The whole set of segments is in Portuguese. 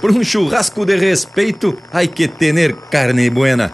por um churrasco de respeito, hay que tener carne buena.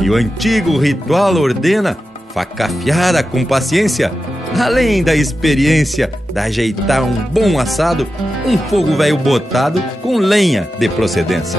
E o antigo ritual ordena faca afiada com paciência, além da experiência de ajeitar um bom assado, um fogo velho botado com lenha de procedência.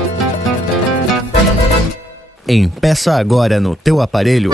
Empeça agora no teu aparelho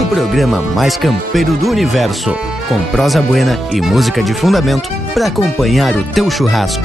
o programa mais campeiro do universo, com prosa buena e música de fundamento para acompanhar o teu churrasco.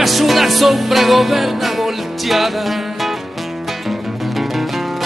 Da sombra governa volteada.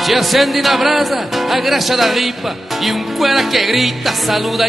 Se acende na brasa a graxa da ripa E um cuera que grita saluda a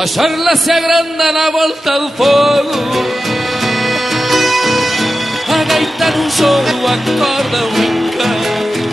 A charla se agranda na volta do fogo A gaita num choro acorda o encanto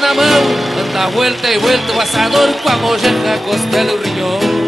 na mão, anda vuelta e vuelta o asador com a costela riñón.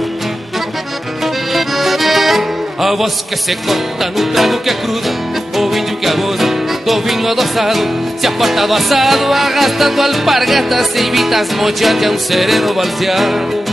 A voz que se corta no trago que cruda, o índio que agosa, do vinho adoçado, se aporta do assado, arrastando alpargatas e vitas mochate a um sereno balseado.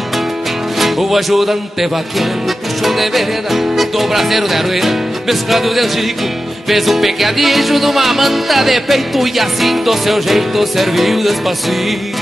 O ajudante vaqueiro puxou de vereda, do braseiro de arueira, mesclado de angico, Fez um pecadinho numa manta de peito E assim do seu jeito serviu despacito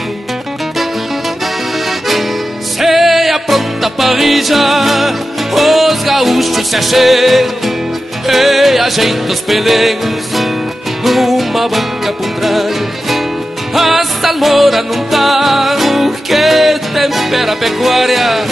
Se apronta parrilla Os gaúchos se acheiam E ajeita os pelegos Numa banca por trás. A salmoura num tarro Que tempera a pecuária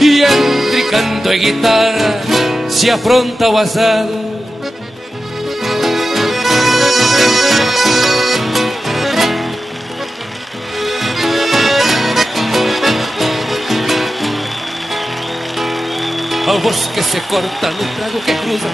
E entre canto e guitarra Se apronta o assado A voz que se corta no trago que cruza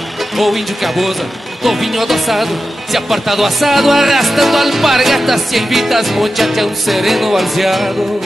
O índio que abusa do vinho adoçado Se aparta do assado arrastando alpargatas Se invita as muchachas a um sereno balseado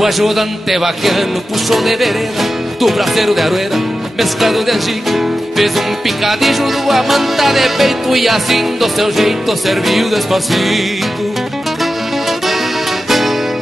O ajudante vaqueano puxou de vereda Do braseiro de arueda mesclado de angico Fez um picadilho do amanta de peito E assim do seu jeito serviu despacito.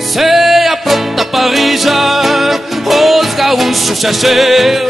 Se apronta parrilla os gaúchos se acheiam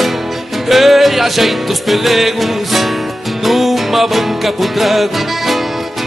e ajeita os pelegos numa banca pro trago.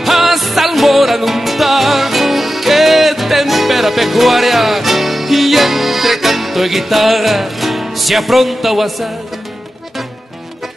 A salmoura num tarro que tempera a pecuária e entre canto e guitarra se apronta o assado.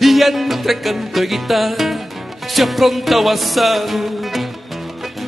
E entre canto e guitarra se apronta o assado.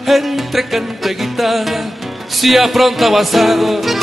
Entre canto e guitarra se apronta o assado.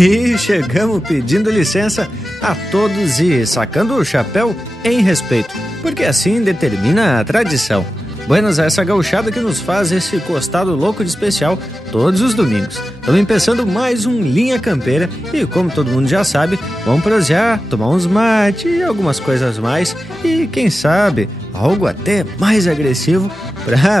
E chegamos pedindo licença a todos e sacando o chapéu em respeito, porque assim determina a tradição. Buenas a essa gauchada que nos faz esse costado louco de especial todos os domingos. Estamos começando mais um Linha Campeira e, como todo mundo já sabe, vamos prosear, tomar uns mate e algumas coisas mais e, quem sabe, algo até mais agressivo para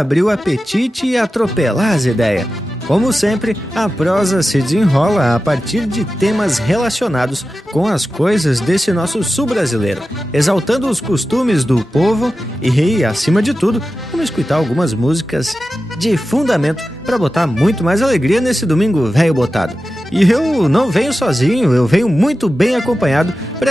abrir o apetite e atropelar as ideias. Como sempre, a prosa se desenrola a partir de temas relacionados com as coisas desse nosso sul brasileiro, exaltando os costumes do povo e, acima de tudo, vamos escutar algumas músicas de fundamento para botar muito mais alegria nesse domingo velho botado. E eu não venho sozinho, eu venho muito bem acompanhado para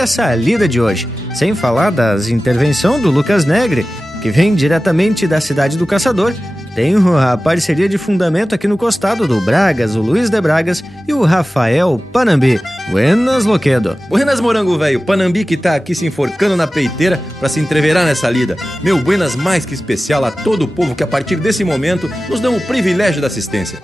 essa lida de hoje, sem falar das intervenção do Lucas Negre, que vem diretamente da cidade do Caçador tenho a parceria de fundamento aqui no costado do Bragas, o Luiz de Bragas e o Rafael Panambi. Buenas, Loquedo. Buenas, morango velho. Panambi que tá aqui se enforcando na peiteira para se entreverar nessa lida. Meu buenas mais que especial a todo o povo que a partir desse momento nos dão o privilégio da assistência.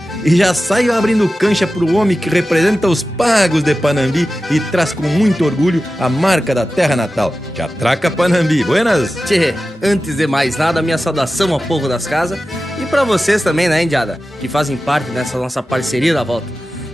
E já saio abrindo cancha pro homem que representa os pagos de Panambi e traz com muito orgulho a marca da terra natal. Te atraca, Panambi. Buenas. Tchê, antes de mais nada, minha saudação ao povo das casas e para vocês também, né, Indiada, que fazem parte dessa nossa parceria da volta.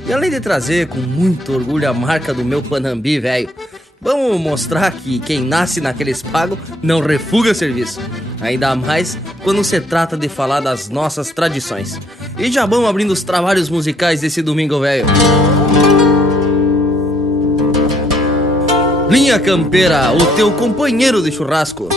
E além de trazer com muito orgulho a marca do meu Panambi, velho, vamos mostrar que quem nasce naqueles pagos não refuga serviço. Ainda mais quando se trata de falar das nossas tradições. E já vamos abrindo os trabalhos musicais desse domingo, velho. Linha Campeira, o teu companheiro de churrasco.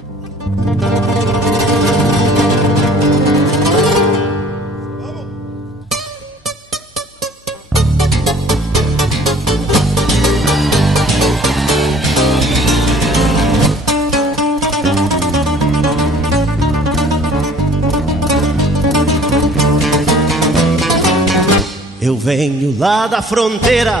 Fronteira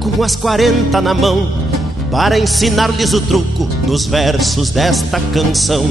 com as 40 na mão para ensinar-lhes o truco nos versos desta canção.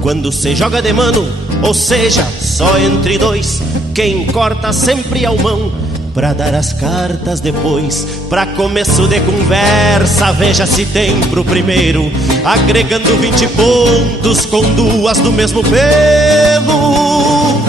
Quando se joga de mano, ou seja, só entre dois, quem corta sempre ao mão para dar as cartas depois. Para começo de conversa, veja se tem pro primeiro, agregando 20 pontos com duas do mesmo pelo.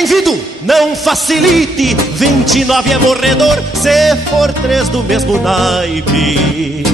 Envido, não facilite, 29 é morredor, se for três do mesmo naipe.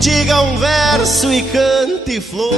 Diga um verso e cante flor.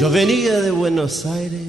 Eu venia de Buenos Aires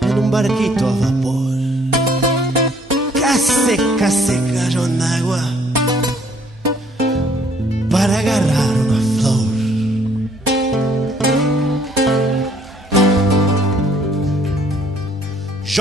en un barquito a vapor. Casi, casi cayó en agua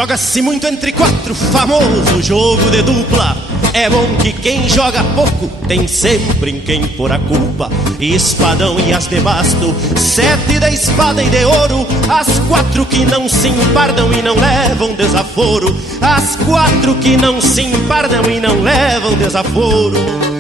Joga-se muito entre quatro, famoso jogo de dupla. É bom que quem joga pouco tem sempre em quem pôr a culpa. Espadão e as de basto, sete da espada e de ouro. As quatro que não se empardam e não levam desaforo. As quatro que não se empardam e não levam desaforo.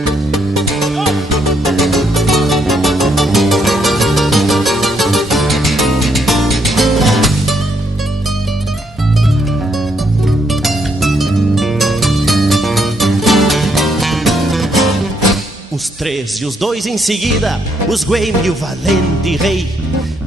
Três e os dois em seguida, os Gueme e o valente rei.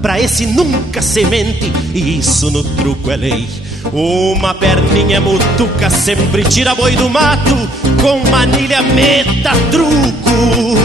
Pra esse nunca semente, e isso no truco é lei. Uma perninha mutuca sempre tira boi do mato, com manilha meta truco.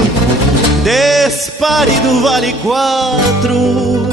Despare do vale quatro.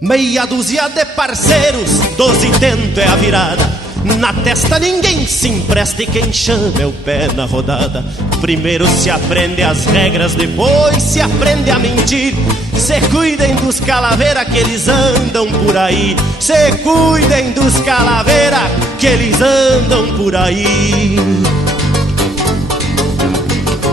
Meia dúzia de parceiros, doze tento é a virada. Na testa ninguém se empresta e quem chama é o pé na rodada. Primeiro se aprende as regras, depois se aprende a mentir. Se cuidem dos calaveira que eles andam por aí. Se cuidem dos calaveira que eles andam por aí.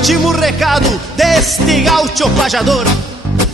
Último recado deste gaúcho pajador.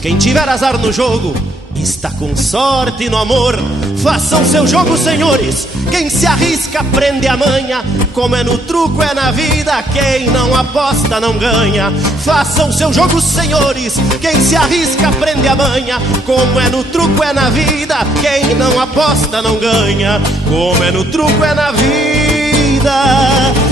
Quem tiver azar no jogo, está com sorte no amor. Façam seu jogo, senhores. Quem se arrisca prende a manha. Como é no truco, é na vida. Quem não aposta não ganha. Façam seu jogo, senhores. Quem se arrisca prende a manha. Como é no truco, é na vida. Quem não aposta não ganha. Como é no truco, é na vida.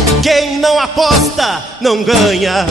Quem não aposta não ganha.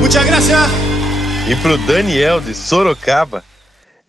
Muita graça. E pro Daniel de Sorocaba,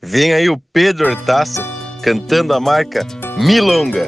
Vem aí o Pedro Hortaça cantando a marca Milonga.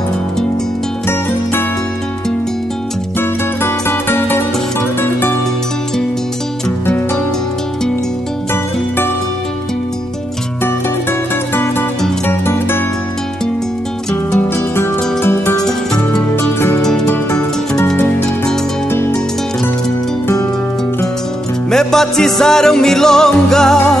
Batizaram Milonga,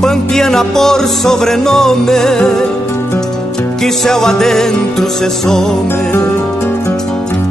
Pampiana por sobrenome, que céu adentro se some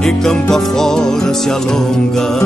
e campo afora se alonga.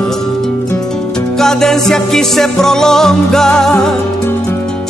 Cadência que se prolonga,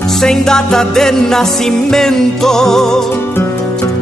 sem data de nascimento,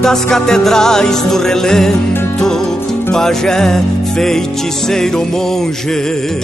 das catedrais do relento, pajé, feiticeiro, monge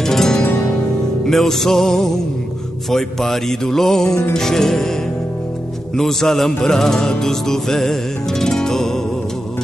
meu som foi parido longe nos alambrados do vento.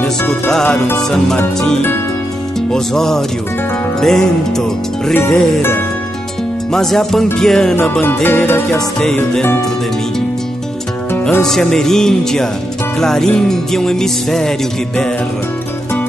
Me escutaram San Martín, Osório, Bento, Rivera, mas é a pampiana bandeira que hasteio dentro de mim. Ânsia meríndia, clarim de um hemisfério que berra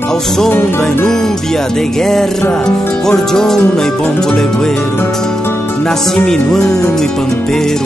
ao som da inúbia de guerra, gordiona e bombo legueiro, nasci minuano e pampeiro,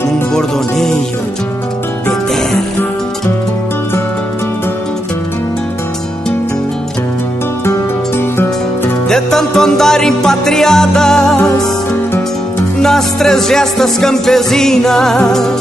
num bordoneio de terra. De tanto andar empatriadas nas três gestas campesinas,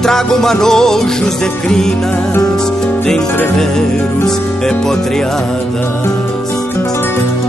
trago manojos de crinas entreveros e potreadas.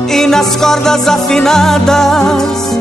E nas cordas afinadas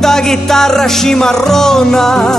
da guitarra chimarrona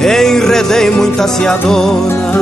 Enredei muita ciadona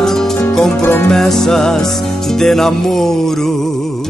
com promessas de namoro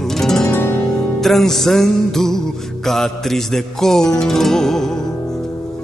Transando catriz de couro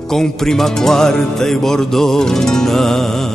com prima quarta e bordona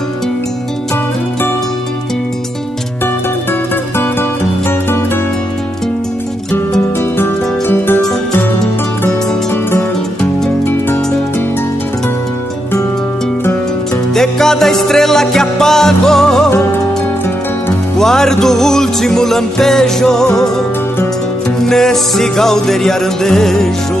galder e arandejo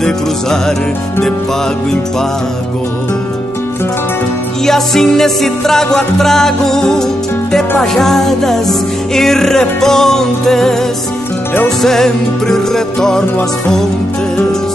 de cruzar de pago em pago. E assim nesse trago a trago de pajadas e repontes, eu sempre retorno às fontes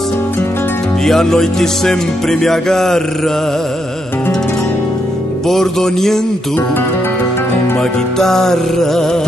e a noite sempre me agarra, bordoneando uma guitarra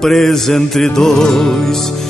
presa entre dois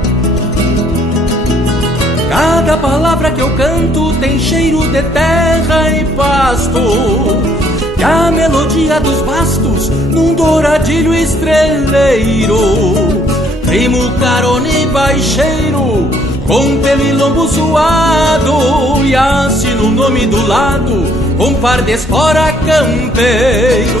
Com par de espora campeiro.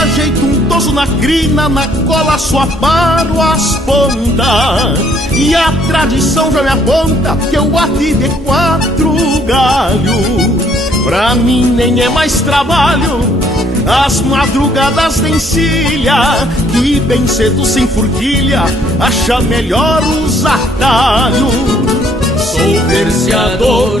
Ajeito um toso na crina, na cola só paro as pontas. E a tradição já me aponta que eu bati de quatro galhos. Pra mim nem é mais trabalho. As madrugadas de encilha E bem cedo sem forquilha Acha melhor os atalhos Sou verseador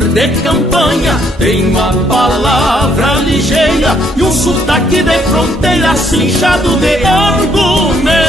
de campanha, tenho a palavra ligeira e um sotaque de fronteira cinchado de argumento.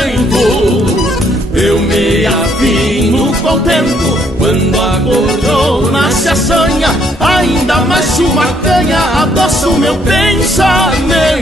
Eu me afino com o tempo Quando a gorjona se assanha. Ainda mais uma canha Adoça o meu pensamento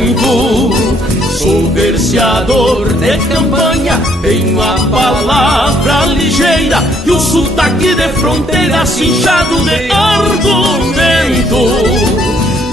Sou verseador de campanha Tenho a palavra ligeira E o sotaque de fronteira Cinchado de argumento.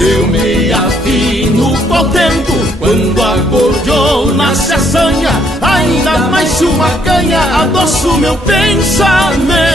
Eu me afino o tempo Quando a gordiona se assanha Ainda mais se uma canha Adoço meu pensamento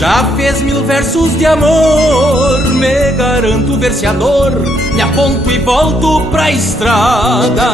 já fez mil versos de amor. Me garanto verseador, me aponto e volto pra estrada.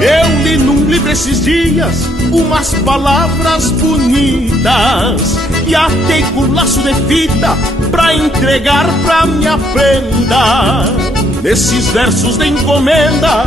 Eu li num livro esses dias umas palavras bonitas e atei com laço de fita pra entregar pra minha prenda. Nesses versos de encomenda,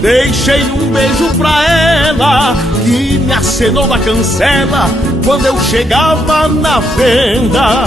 deixei um beijo pra ela que me acenou na cancela quando eu chegava na venda.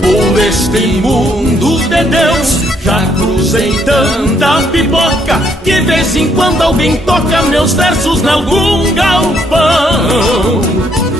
Por este mundo de Deus já cruzei tanta pipoca Que vez em quando alguém toca meus versos em algum galpão.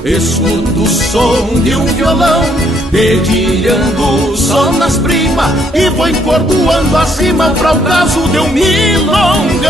Escuto o som de um violão Dedilhando só nas primas E vou encordoando acima Pra o caso de um milongão.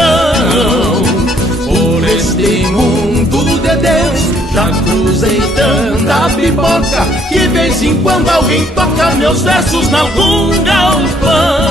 Por este mundo de Deus já cruzei tanta pipoca Que vez em quando alguém toca meus versos em algum galpão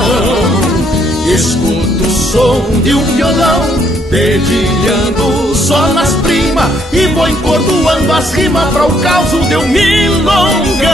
Escuto o som de um violão Dedilhando só nas primas E vou encordoando as rimas Pra o caos de um milongão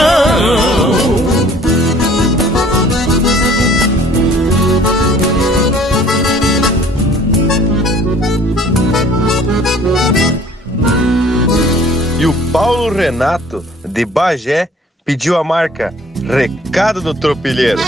E o Paulo Renato, de Bagé, pediu a marca Recado do Tropilheiro.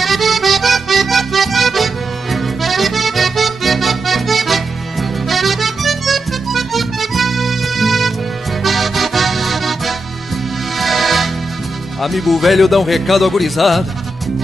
Amigo velho dá um recado agorizado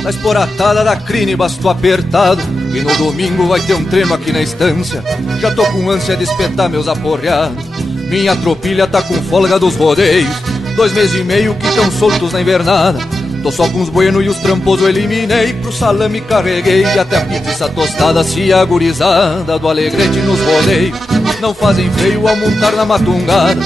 Na esporatada da crine bastou apertado. E no domingo vai ter um treino aqui na estância. Já tô com ânsia de espetar meus aporreados Minha tropilha tá com folga dos rodeios. Dois meses e meio que tão soltos na invernada. Tô só com os bueno e os tramposos eliminei. Pro salame carreguei até a pizza tostada. Se agorizada do alegrete nos rodeios Não fazem feio ao montar na matungada.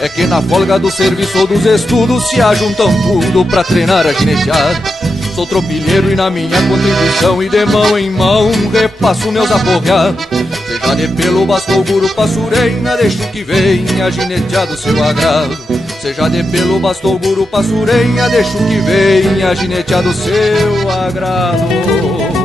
É que na folga do serviço ou dos estudos se ajuntam tudo pra treinar a gineteada. Sou tropilheiro e na minha contribuição e de mão em mão repasso meus aporreados. Seja de pelo bastou guru passureina, deixo que venha gineteado seu agrado. Seja de pelo bastou guru passureina, deixo que venha gineteado seu agrado.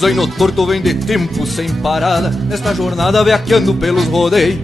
Zaino torto vem de tempo sem parada. Nesta jornada veaqueando pelos rodeios.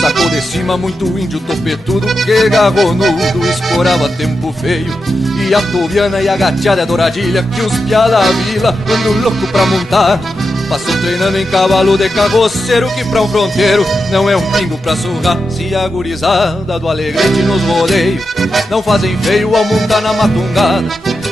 Sacou de cima muito índio topetudo Que garronudo escorava tempo feio. E a toviana e a gateada douradilha Que os piá da vila andam louco pra montar Passou treinando em cavalo de carroceiro Que pra um fronteiro não é um pingo pra surrar. Se a gurizada do alegrete nos rodeios Não fazem feio ao montar na matungada.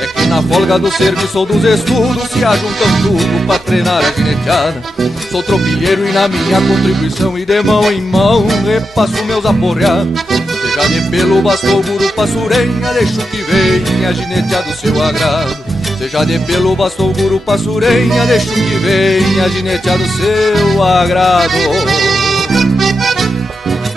É que na folga do serviço ou dos estudos Se ajuntam tudo pra treinar a gineteada. Sou tropilheiro e na minha contribuição E de mão em mão repasso meus aporreados. Seja de pelo bastou guru passurenha Deixo que venha gineteado seu agrado Seja de pelo bastou guru passurenha, deixo que venha ginetear do seu agrado.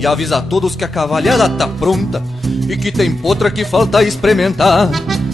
E avisa a todos que a cavalhada tá pronta E que tem potra que falta experimentar.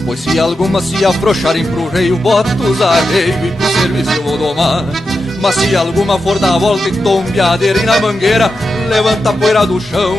Pois se alguma se afrouxarem pro rei O botos arreio e pro serviço eu vou domar. Mas se alguma for dar a volta em tombeadeira e na mangueira Levanta a poeira do chão.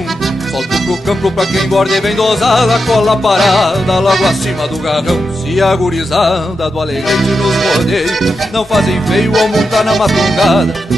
Solto pro campo pra quem borde bem dosada Cola parada logo acima do garrão. Se a gurizada do alegrete nos rodeios Não fazem feio ao montar na matungada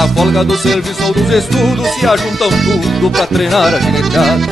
na folga do serviço ou dos estudos se ajuntam tudo pra treinar a gineteada.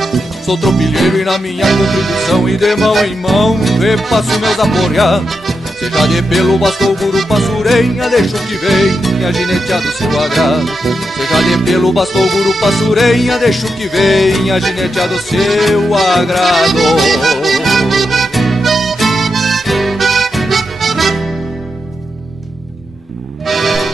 Sou tropilheiro e na minha contribuição e de mão em mão repasso meus aporreados. Seja de pelo, bastou, guru, passurenha, deixo que venha ginetear do seu agrado. Seja de pelo, bastou, guru, passurenha, deixo que venha ginetear do seu agrado.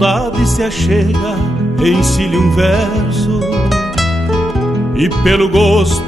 Saudade se achega, ensile um verso. E pelo gosto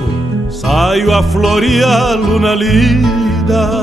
saio a floreá-lo na lida.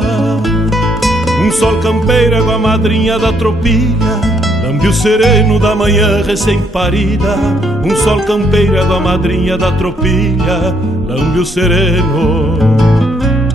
Um sol campeiro com a madrinha da tropilha Lambe o sereno da manhã recém-parida. Um sol campeiro com a madrinha da tropilha Lambe o sereno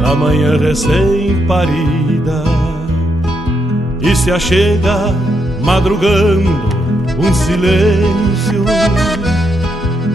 da manhã recém-parida. E se achega madrugando um silêncio,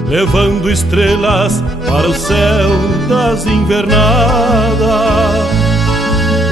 levando estrelas para o céu das invernadas.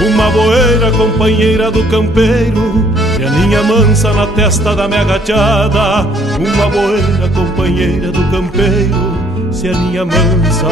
Uma boeira companheira do campeiro, que aninha mansa na testa da minha gateada. Uma boeira companheira do campeiro, se aninha mansa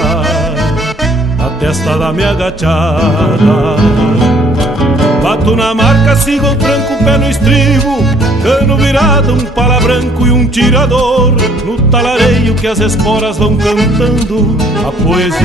na testa da minha gateada. Bato na marca, sigo o tranco, pé no estribo. Cano virado, um pala branco e um tirador. No talareio que as esporas vão cantando A poesia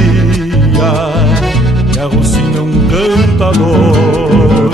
que arrocina um cantador.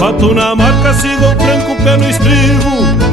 Bato na marca, sigo o tranco, pé no estribo.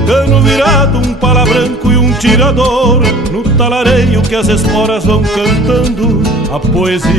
Cano virado, um pala branco e um tirador No talareio que as esporas vão cantando A poesia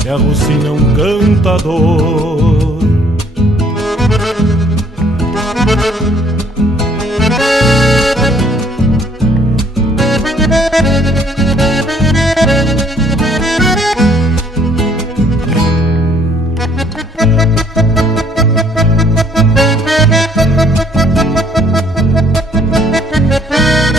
que arrocina um cantador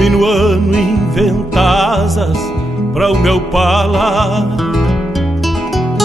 Minuano inventa asas para o meu pala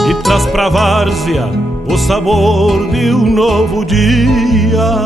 e traz pra várzea o sabor de um novo dia.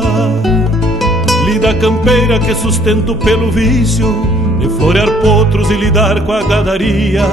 Lida campeira que sustento pelo vício de florear potros e lidar com a gadaria.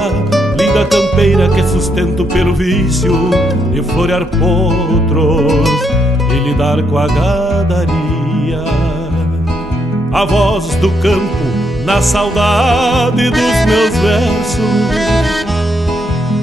Lida campeira que sustento pelo vício de florear potros e lidar com a gadaria. A voz do campo na saudade dos meus versos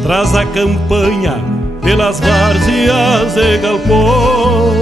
traz a campanha pelas várzeas e galpões.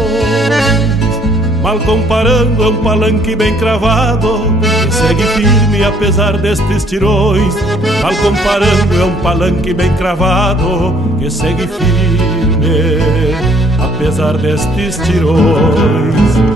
Mal comparando, é um palanque bem cravado, que segue firme apesar destes tirões. Mal comparando, é um palanque bem cravado, que segue firme apesar destes tirões.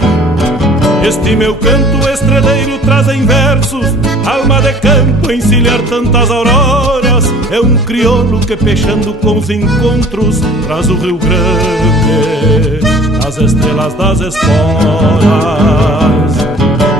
Este meu canto estreleiro traz em versos Alma de campo encilhar tantas auroras É um crioulo que peixando com os encontros Traz o Rio Grande as estrelas das esporas.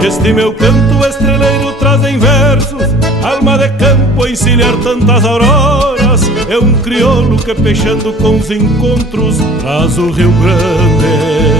Este meu canto estreleiro traz em versos, alma de campo encilhar tantas auroras. É um crioulo que peixando com os encontros traz o Rio Grande,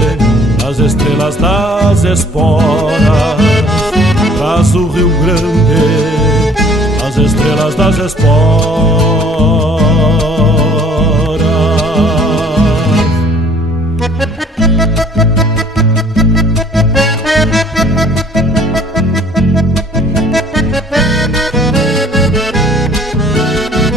as estrelas das esporas. Traz o Rio Grande, as estrelas das esporas.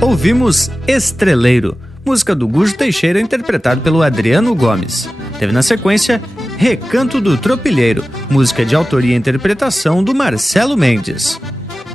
Ouvimos Estreleiro, música do Gujo Teixeira interpretado pelo Adriano Gomes. Teve na sequência Recanto do Tropilheiro, música de autoria e interpretação do Marcelo Mendes.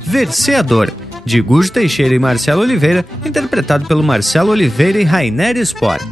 Verseador, de Gujo Teixeira e Marcelo Oliveira, interpretado pelo Marcelo Oliveira e Rainer Sport.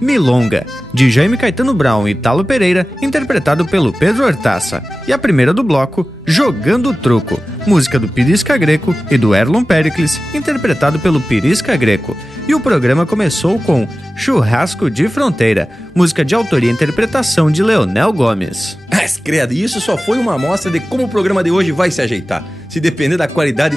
Milonga, de Jaime Caetano Brown e Talo Pereira, interpretado pelo Pedro Hortaça. E a primeira do bloco, Jogando Truco, música do Pirisca Greco e do Erlon Pericles, interpretado pelo Pirisca Greco. E o programa começou com Churrasco de Fronteira, música de autoria e interpretação de Leonel Gomes. Mas, credo, isso só foi uma amostra de como o programa de hoje vai se ajeitar. Se depender da qualidade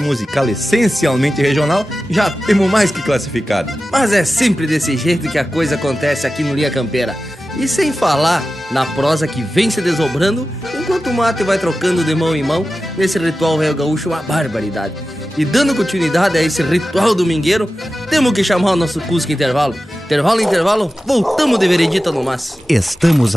musical essencialmente regional, já temos mais que classificado. Mas é sempre desse jeito que a coisa acontece aqui no Linha Campeira. E sem falar na prosa que vem se desobrando, enquanto o mate vai trocando de mão em mão, nesse ritual velho gaúcho uma barbaridade. E dando continuidade a esse ritual domingueiro, temos que chamar o nosso Cusco Intervalo. Intervalo, intervalo, voltamos de veredita no mas. Estamos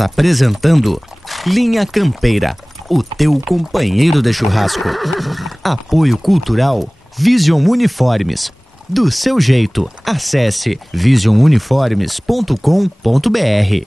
apresentando Linha Campeira, o teu companheiro de churrasco. Apoio Cultural Vision Uniformes. Do seu jeito, acesse visionuniformes.com.br.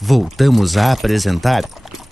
Voltamos a apresentar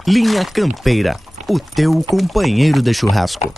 Linha Campeira, o teu companheiro de churrasco.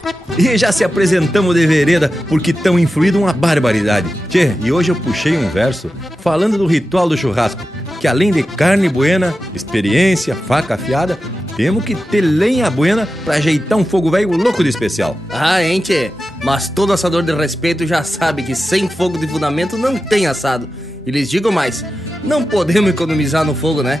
E já se apresentamos de vereda porque tão influído uma barbaridade. Tchê, e hoje eu puxei um verso falando do ritual do churrasco, que além de carne buena, experiência, faca afiada, temos que ter lenha buena pra ajeitar um fogo velho louco de especial. Ah, hein, tchê? Mas todo assador de respeito já sabe que sem fogo de fundamento não tem assado. E lhes digo mais, não podemos economizar no fogo, né?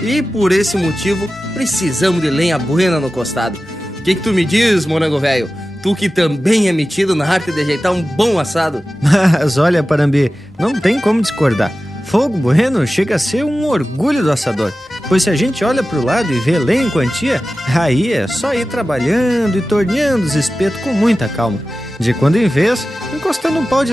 E por esse motivo precisamos de lenha buena no costado. O que, que tu me diz, morango velho? Tu que também é metido na arte de ajeitar um bom assado. Mas olha, Parambi, não tem como discordar. Fogo bueno chega a ser um orgulho do assador. Pois se a gente olha pro lado e vê lenha em quantia, aí é só ir trabalhando e torneando os espetos com muita calma. De quando em vez, encostando um pau de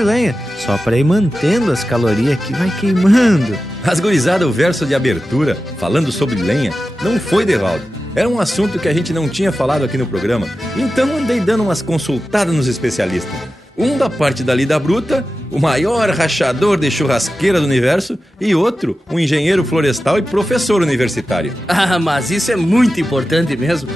lenha, só para ir mantendo as calorias que vai queimando. As gurizada, o verso de abertura, falando sobre lenha, não foi de Valdo. Era um assunto que a gente não tinha falado aqui no programa, então andei dando umas consultadas nos especialistas. Um da parte da lida bruta, o maior rachador de churrasqueira do universo, e outro, um engenheiro florestal e professor universitário. Ah, mas isso é muito importante mesmo,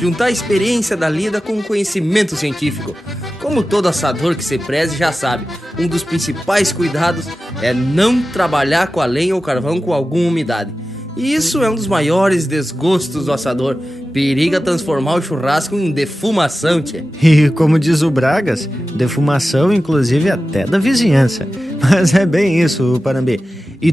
juntar a experiência da lida com o conhecimento científico. Como todo assador que se preze já sabe, um dos principais cuidados é não trabalhar com a lenha ou carvão com alguma umidade. E isso é um dos maiores desgostos do assador. Periga transformar o churrasco em defumação, tchê. E como diz o Bragas, defumação inclusive até da vizinhança. Mas é bem isso, Parambi. E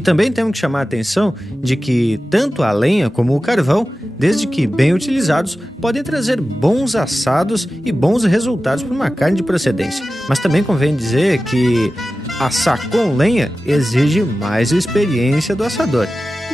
também temos que chamar a atenção de que tanto a lenha como o carvão, desde que bem utilizados, podem trazer bons assados e bons resultados para uma carne de procedência. Mas também convém dizer que assar com lenha exige mais experiência do assador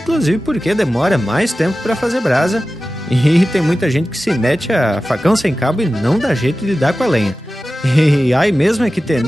inclusive porque demora mais tempo para fazer brasa e tem muita gente que se mete a facão sem cabo e não dá jeito de dar com a lenha. E aí mesmo é que ter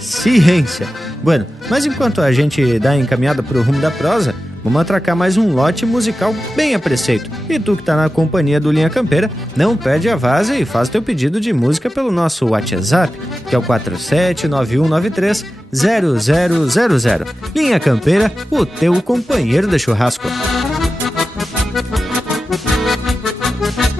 ciência. Bueno, mas enquanto a gente dá encaminhada pro rumo da prosa, vamos atracar mais um lote musical bem a preceito. E tu que tá na companhia do Linha Campeira, não perde a vaza e faz teu pedido de música pelo nosso WhatsApp, que é o 479193 0000. Linha Campeira, o teu companheiro de churrasco.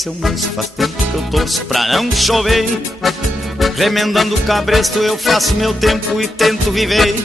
Seu moço faz tempo que eu torço pra não chover. Remendando o cabresto eu faço meu tempo e tento viver.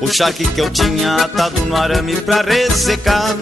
O charque que eu tinha atado no arame pra ressecar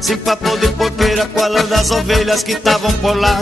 Sim pra poder porqueira com a lã das ovelhas que estavam por lá.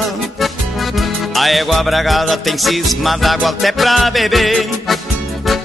A égua bragada tem cisma d'água até pra beber.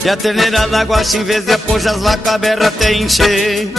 E a terneira d'água em vez de apojar as vacas berra tem encher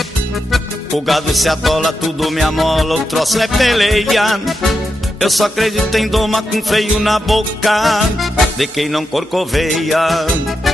O gado se atola, tudo me amola, o troço é peleia. Eu só acredito em doma com freio na boca De quem não corcoveia.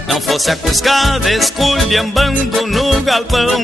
Não fosse a cuscada esculhambando no galpão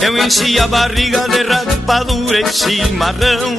Eu enchi a barriga de rapadura e chimarrão.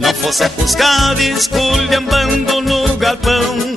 Não fosse a cuscada esculhambando no galpão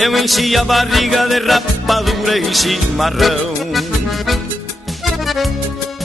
Eu enchi a barriga de rapadura e chimarrão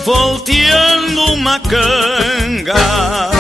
Volteando uma canga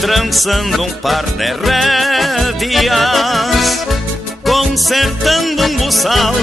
trançando um par de rédeas, consertando um buçal,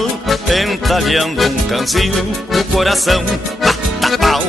entalhando um canzil, o coração bata pau.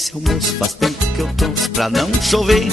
Seu moço faz tempo que eu trouxe pra não chover.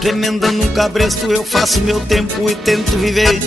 Remendando um cabresto eu faço meu tempo e tento viver.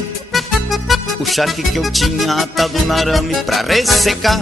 O charque que eu tinha atado no arame pra ressecar.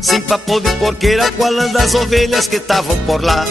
Sim pra pôr de porqueira com a lã das ovelhas que estavam por lá?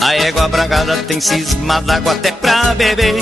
A égua bragada tem cisma d'água até pra beber.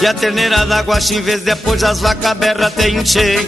E a terneira d'água em vez de apoiar as vacas berra tem encher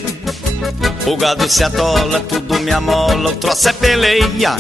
o gado se atola, tudo me amola, o troço é peleia.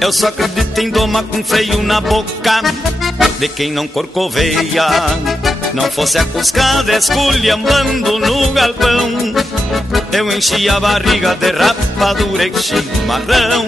Eu só acredito em doma com freio na boca de quem não corcoveia. Não fosse a cuscada esculhambando no galpão, eu enchi a barriga de rapadura e chimarrão.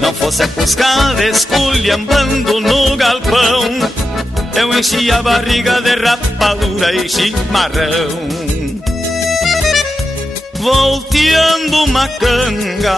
Não fosse a cuscada esculhambando no galpão, eu enchi a barriga de rapadura e chimarrão volteando uma canga,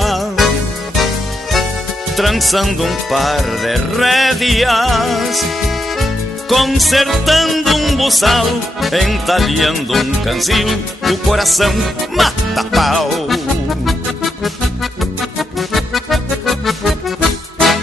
trançando um par de rédeas, consertando um buçal, entalhando um canzil, o coração mata pau.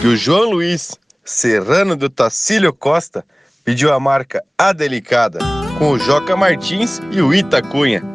E o João Luiz, serrano do Tacílio Costa, pediu a marca A Delicada, com o Joca Martins e o Itacunha.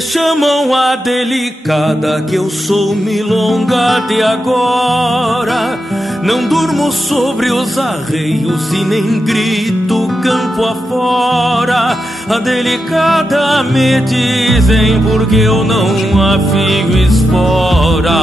Me chamam a delicada que eu sou milonga de agora. Não durmo sobre os arreios e nem grito campo afora. A delicada me dizem porque eu não afio espora.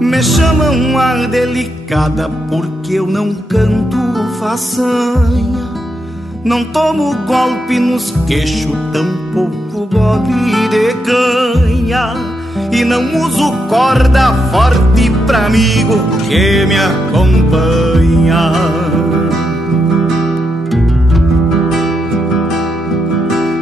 Me chamam a delicada porque eu não canto façanha. Não tomo golpe nos queixos, tampouco gole de canha. E não uso corda forte pra amigo que me acompanha.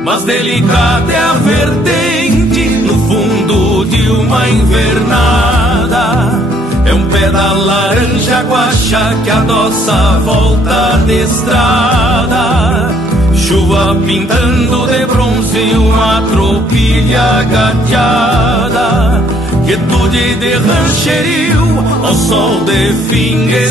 Mas delicada é a vertente no fundo de uma invernada é um pé da laranja guacha que adoça a volta de estrada. Chuva pintando de bronze uma tropilha gateada. Quietude de rancherio ao sol de fim de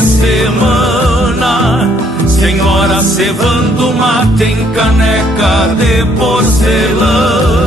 semana. Senhora cevando mate em caneca de porcelana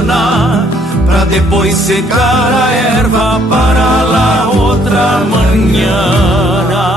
Pra depois secar a erva para lá outra manhã.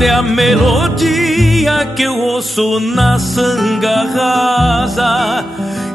É a melodia que eu ouço na sanga rasa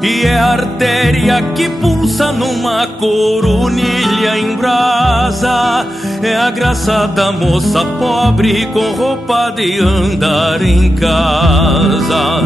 E é a artéria que pulsa numa coronilha em brasa. É a graça da moça pobre com roupa de andar em casa.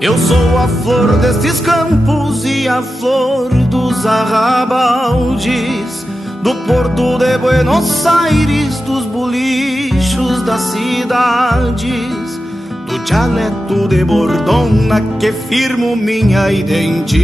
Eu sou a flor destes campos e a flor dos arrabaldes, do porto de Buenos Aires, dos bolichos das cidades, do dialeto de Bordona que firmo minha identidade.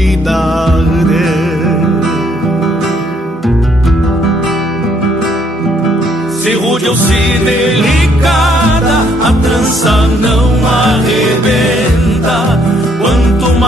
Se rude ou se delicada, a trança não arrebenta.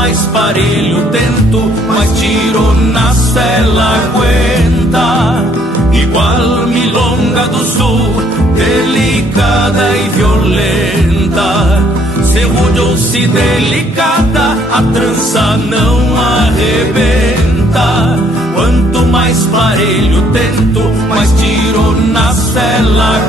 Mais parelho tento, mais tiro na cela aguenta. Igual milonga do sul, delicada e violenta. Se rude ou se delicada, a trança não arrebenta. Quanto mais parelho tento, mais tiro na cela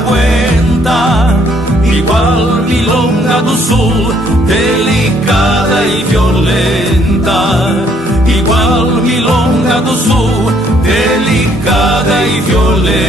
aguenta. Igual milonga do sul, delicada e violenta. Igual milonga do sul, delicada e violenta.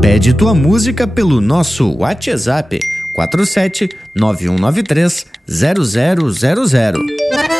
Pede tua música pelo nosso WhatsApp 47 9193 0000.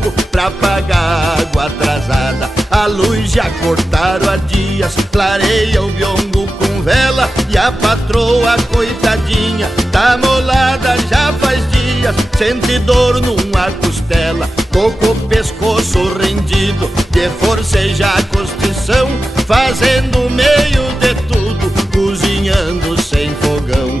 Pra pagar água atrasada. A luz já cortaram há dias, clareia o biongo com vela. E a patroa, coitadinha, tá molada já faz dias. Sente dor numa costela, tô com o pescoço rendido. De forcejar a constrição, fazendo meio de tudo, cozinhando sem fogão.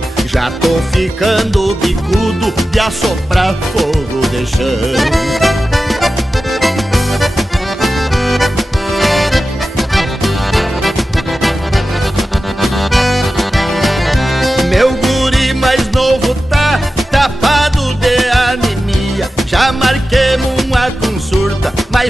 Já tô ficando bicudo de assoprar fogo de chão.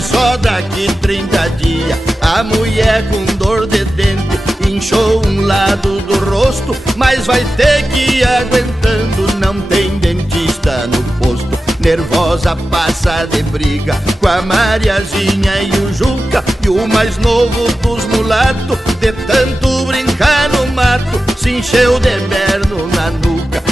Só daqui 30 dias. A mulher com dor de dente inchou um lado do rosto, mas vai ter que ir aguentando, não tem dentista no posto. Nervosa passa de briga com a Mariazinha e o Juca E o mais novo dos mulatos De tanto brincar no mato Se encheu de berno na nuca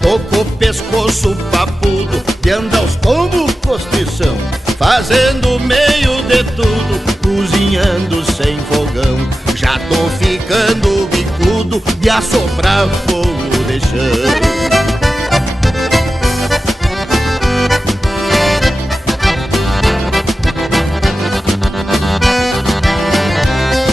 Tocou pescoço papudo De andar aos tombos postição Fazendo meio de tudo Cozinhando sem fogão Já tô ficando bicudo De assoprar fogo de chão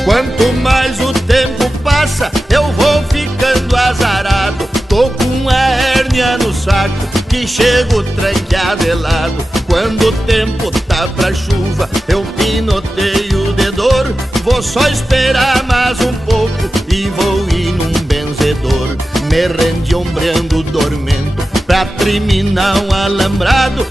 Quanto mais o tempo passa, eu vou ficando azarado. Tô com uma hérnia no saco que chego tranqueadelado. Quando o tempo tá pra chuva, eu pinoteio de dor. Vou só esperar mais um pouco e vou ir num benzedor. Me rendi ombreando dormento pra terminar um alambrado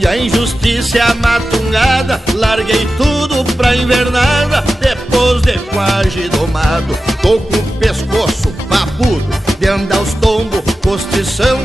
e a injustiça a matungada. Larguei tudo pra invernada depois de quase domado. Tô com o pescoço papudo de andar os tombos, postição,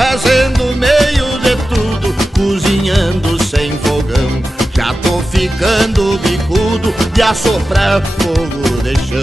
fazendo meio de tudo, cozinhando sem fogão. Já tô ficando bicudo de assoprar fogo de chão.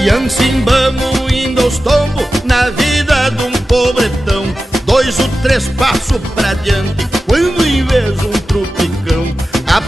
E assim indo aos tombos na vida de um pobretão Dois ou três passos pra diante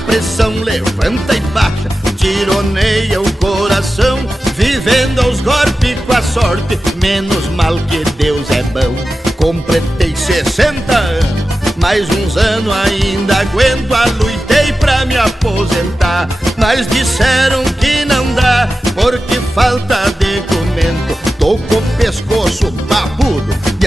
pressão levanta e baixa, tironeia o coração Vivendo aos golpes com a sorte, menos mal que Deus é bom. Completei 60 anos mais uns anos ainda aguento a luitei pra me aposentar Mas disseram que não dá porque falta documento. Tô com o pescoço papudo e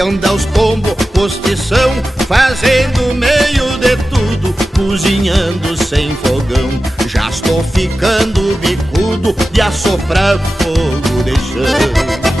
anda os tombos postição Fazendo meio de tudo, cozinhando sem fogão Já estou ficando bicudo de assoprar fogo de chão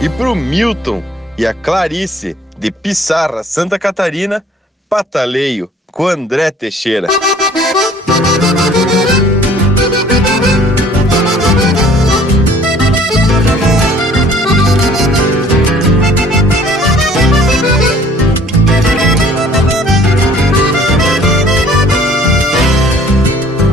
E pro Milton e a Clarice de Pissarra, Santa Catarina, Pataleio com André Teixeira.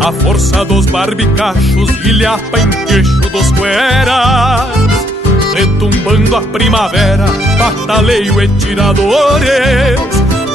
A força dos barbicachos ilhapa em queixo dos cueras Retumbando a primavera, bataleio e tiradores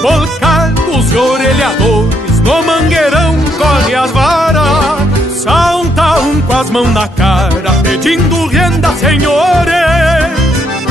Volcados e orelhadores, no mangueirão corre as varas Salta um com as mãos na cara, pedindo renda, senhores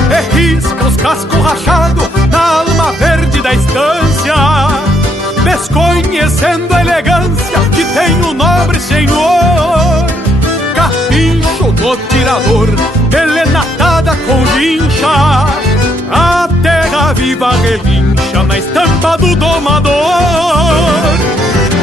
E risca os cascos rachados na alma verde da estância Desconhecendo a elegância que tem o nobre senhor. Capincho do tirador, elenatada com vincha A terra viva relincha na estampa do domador.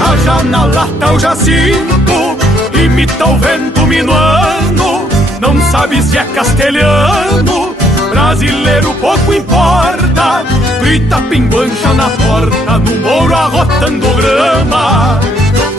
A janalata o jacinto, imita o vento minuano Não sabe se é castelhano, brasileiro pouco importa Grita pinguancha na porta, no mouro arrotando grama.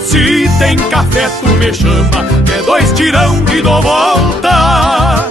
Se tem café tu me chama, é dois tirão e dou volta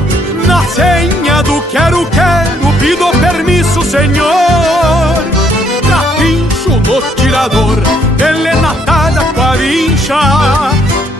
Na senha do quero, quero, pido permisso, senhor. Capincho no tirador, elenatada com a vincha.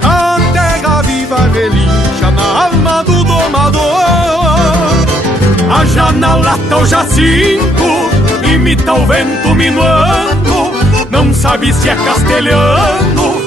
A terra viva relincha na alma do domador. A janalata o jacinto, imita o vento minuano Não sabe se é castelhano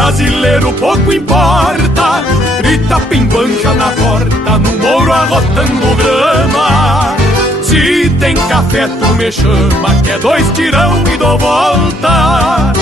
Brasileiro pouco importa, grita pimbancha na porta, no mouro arrotando grama. Se tem café, tu me chama, que é dois tirão e dou volta.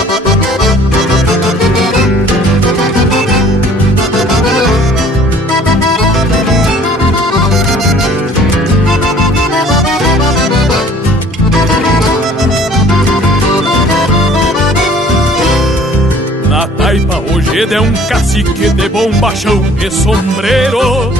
Hoje é um cacique de bombachão e sombreiro.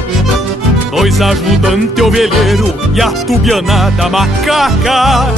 Dois ajudantes ovelheiro e a tubianada macaca.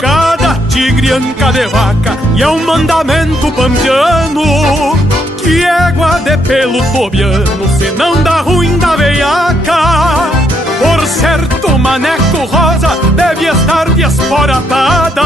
Cada tigre anca de vaca e é um mandamento pampiano Que égua de pelo tobiano se não dá ruim da veiaca Por certo, maneco rosa deve estar desporatada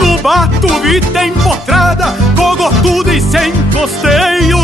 No bato vita empotrada, cogotuda e sem costeio.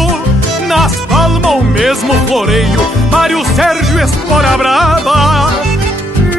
Nas palmas o mesmo floreio, Mário Sérgio Espora Brava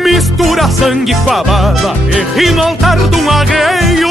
Mistura sangue com a baba e ri no altar de um arreio.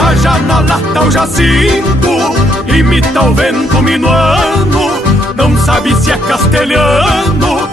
A janalata o jacinto, imita o vento minuano. Não sabe se é castelhano,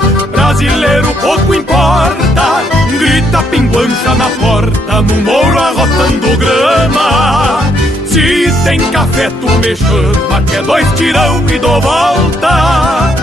brasileiro pouco importa. Grita pinguancha na porta, no mouro arrotando grama. Se tem café tu me chama, que é dois tirão e dou volta.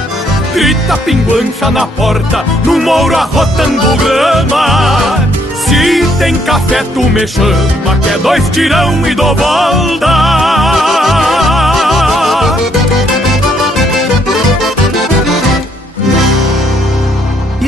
Grita pinguancha na porta, no mouro arrotando grama. Se tem café tu me chama, que é dois tirão e dou volta.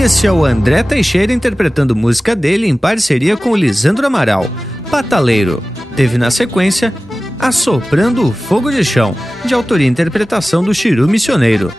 Esse é o André Teixeira interpretando música dele em parceria com o Lisandro Amaral, Pataleiro. Teve na sequência Assoprando o Fogo de Chão, de autoria e interpretação do Chiru Missioneiro.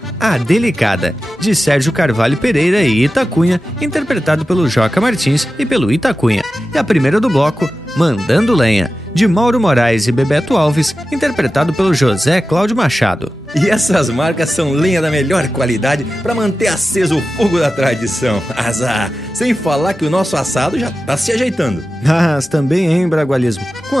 A Delicada, de Sérgio Carvalho Pereira e Itacunha, interpretado pelo Joca Martins e pelo Itacunha. E a primeira do bloco, Mandando Lenha, de Mauro Moraes e Bebeto Alves, interpretado pelo José Cláudio Machado. E essas marcas são lenha da melhor qualidade para manter aceso o fogo da tradição. Azar! Sem falar que o nosso assado já tá se ajeitando. Mas também, hein, Bragualismo? Com um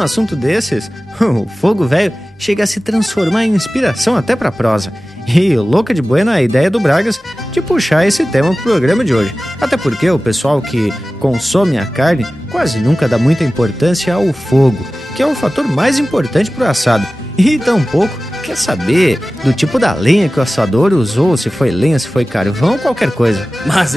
assunto desses, o fogo velho chega a se transformar em inspiração até pra prosa. E louca de buena a ideia do Bragas de puxar esse tema pro programa de hoje. Até porque o pessoal que consome a carne quase nunca dá muita importância ao fogo, que é o fator mais importante pro assado. E tampouco quer saber do tipo da lenha que o assador usou, se foi lenha, se foi carvão, qualquer coisa. Mas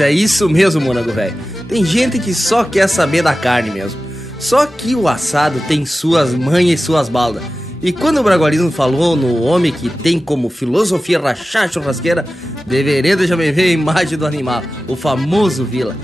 é isso mesmo, monago velho. Tem gente que só quer saber da carne mesmo. Só que o assado tem suas manhas e suas baldas. E quando o Bragualismo falou no homem que tem como filosofia rachar churrasqueira, deveria já me ver a imagem do animal, o famoso Vila.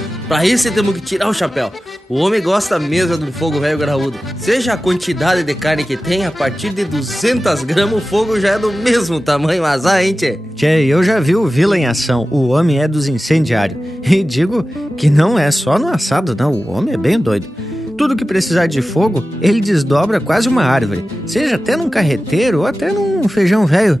Pra isso temos que tirar o chapéu. O homem gosta mesmo de um fogo velho graúdo. Seja a quantidade de carne que tem, a partir de 200 gramas o fogo já é do mesmo tamanho, mas ah, hein, tchê? Tchê, eu já vi o Vila em ação. O homem é dos incendiários. E digo que não é só no assado, não. O homem é bem doido. Tudo que precisar de fogo, ele desdobra quase uma árvore, seja até num carreteiro ou até num feijão velho,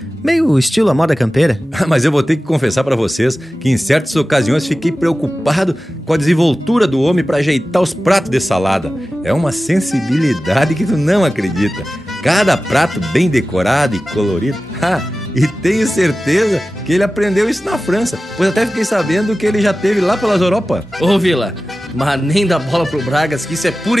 meio estilo a moda campeira. Mas eu vou ter que confessar para vocês que em certas ocasiões fiquei preocupado com a desenvoltura do homem para ajeitar os pratos de salada. É uma sensibilidade que tu não acredita. Cada prato bem decorado e colorido. E tenho certeza que ele aprendeu isso na França, pois até fiquei sabendo que ele já teve lá pelas Europa. Ô Vila, mas nem dá bola pro Bragas, que isso é pura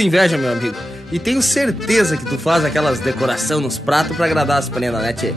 inveja, meu amigo. E tenho certeza que tu faz aquelas decoração nos pratos para agradar as prendas, né, tchê?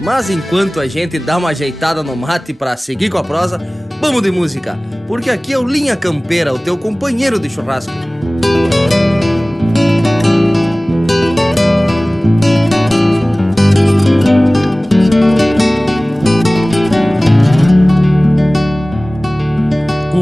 Mas enquanto a gente dá uma ajeitada no mate para seguir com a prosa, vamos de música, porque aqui é o Linha Campeira, o teu companheiro de churrasco.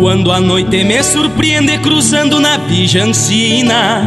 Quando a noite me surpreende cruzando na pijancina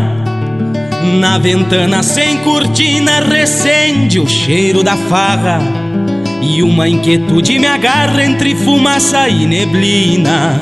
Na ventana sem cortina recende o cheiro da farra E uma inquietude me agarra entre fumaça e neblina.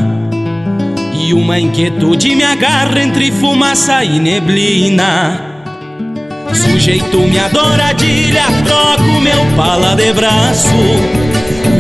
E uma inquietude me agarra entre fumaça e neblina. Sujeito minha douradilha, troco meu pala de braço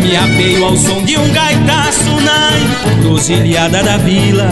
me apeio ao som de um gaitaço na encruzilhada da vila.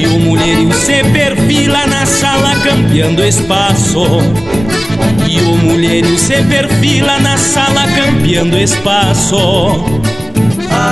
E o mulherio se perfila na sala campeando espaço. E o mulherio se perfila na sala campeando espaço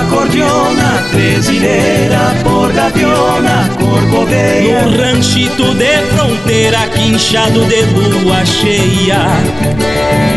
Acordeona, tresileira, por gaviona, corcoveia No ranchito de fronteira, quinchado de lua cheia.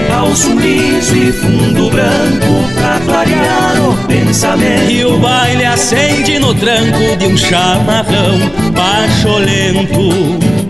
Calço liso e fundo branco, pra clarear o pensamento. E o baile acende no tranco de um chamarrão pacholento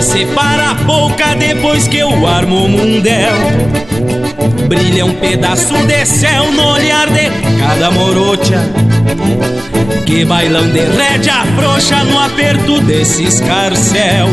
noite separa a boca depois que eu armo o mundel. Brilha um pedaço de céu no olhar de cada morocha. Que bailão de rédea frouxa no aperto desse escarcel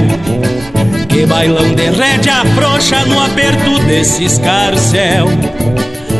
Que bailão de rédea frouxa no aperto desse escarcel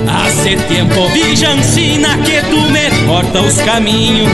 Hace tempo vijancina que tu me corta os caminhos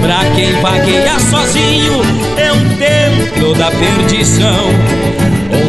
Pra quem vagueia sozinho é um templo da perdição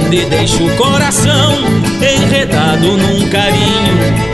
Onde deixa o coração enredado num carinho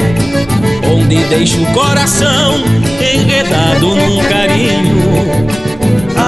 deixo o coração enredado num carinho.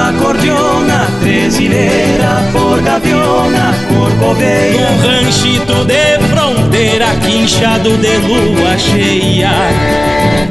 Acordeona, trezileira, por gaviona, corcoveia Num ranchito de fronteira, quinchado de lua cheia.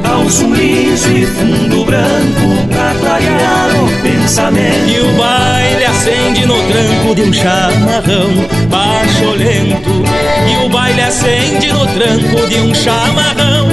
Calço um liso e fundo branco pra clarear o pensamento. E o baile acende no tranco de um chamarrão baixolento E o baile acende no tranco de um chamarrão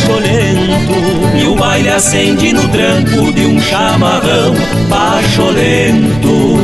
baixolento E o baile acende no tranco de um chamarrão baixolento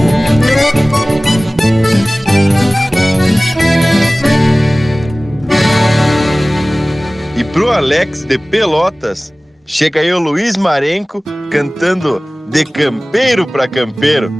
E pro Alex de Pelotas, chega aí o Luiz Marenco cantando De Campeiro pra Campeiro.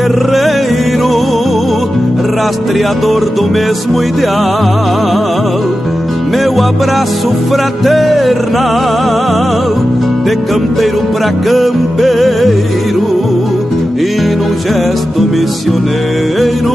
Guerreiro, rastreador do mesmo ideal, meu abraço fraternal, de campeiro pra campeiro, e num gesto missioneiro,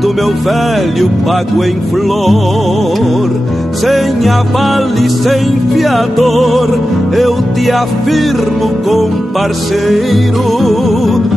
do meu velho pago em flor, sem aval e sem fiador, eu te afirmo com parceiro, de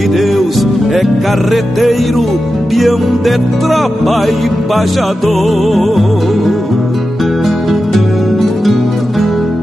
que Deus é carreteiro, peão de tropa e pajador.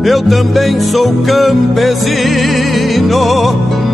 Eu também sou campesino,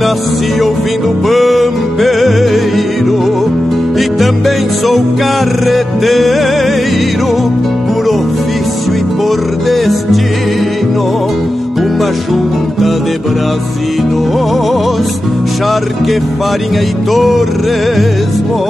nasci ouvindo pampeiro, e também sou carreteiro, por ofício e por destino, uma junta de brasinos, charque, farinha e torresmo,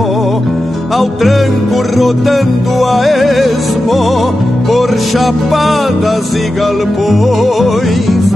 ao tranco rodando a esmo, por chapadas e galpões,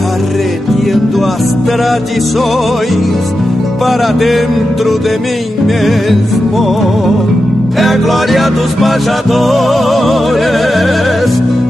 carreteando as tradições para dentro de mim mesmo. É a glória dos pajadores,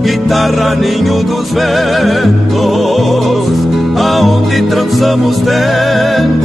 guitarra ninho dos ventos, aonde trançamos tentos,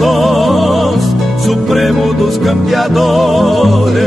supremo dos campeadores,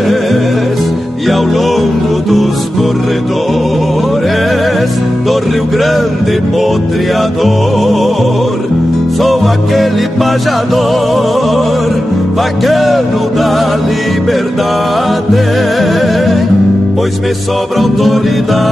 e ao longo dos corredores do Rio Grande potreador, sou aquele pajador, bacano da liberdade, pois me sobra autoridade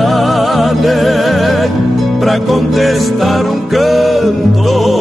para contestar um cantor.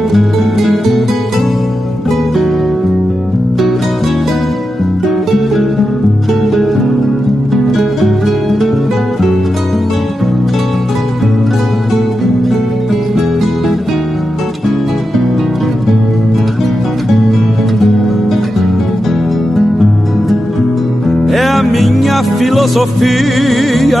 é a minha filosofia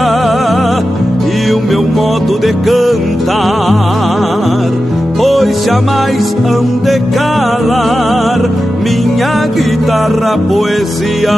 meu modo de cantar, pois jamais hão de calar minha guitarra poesia.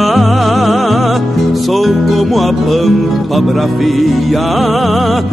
Sou como a pampa bravia,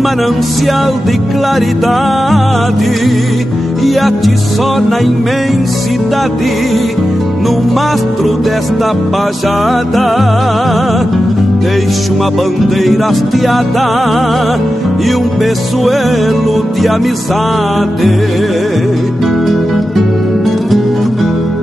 manancial de claridade, e a ti só na imensidade no mastro desta pajada deixo uma bandeira hasteada e um peçoelo de amizade.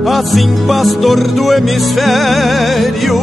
Assim, pastor do hemisfério,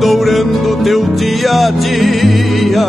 dourando teu dia a dia,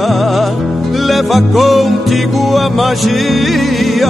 leva contigo a magia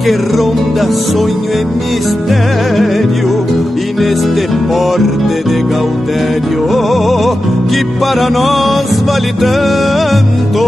que ronda sonho e mistério e neste porte de Gaudério que para nós vale tanto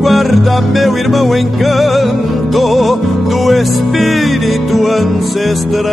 guarda meu irmão encanto do espírito ancestral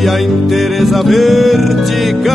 e a inteireza vertical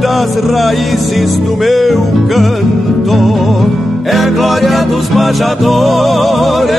das raízes do meu canto. É a glória dos majadores,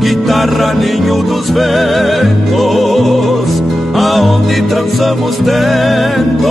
guitarra ninho dos ventos, aonde trançamos tentos,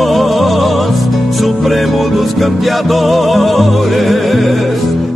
supremo dos campeadores,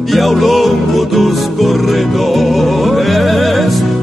e ao longo dos corredores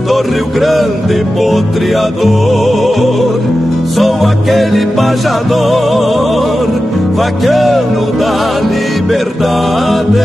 do Rio Grande potreador, sou aquele pajador, vaquiano da liberdade,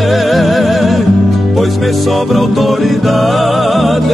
pois me sobra autoridade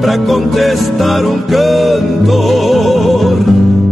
para contestar um cantor,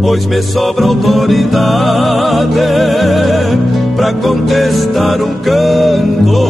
pois me sobra autoridade para contestar um cantor.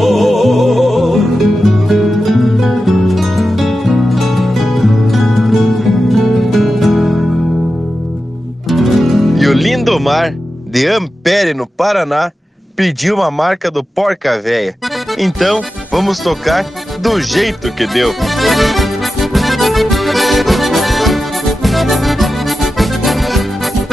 E o Lindomar, de Ampere, no Paraná, pediu uma marca do Porca Véia. Então, vamos tocar do jeito que deu.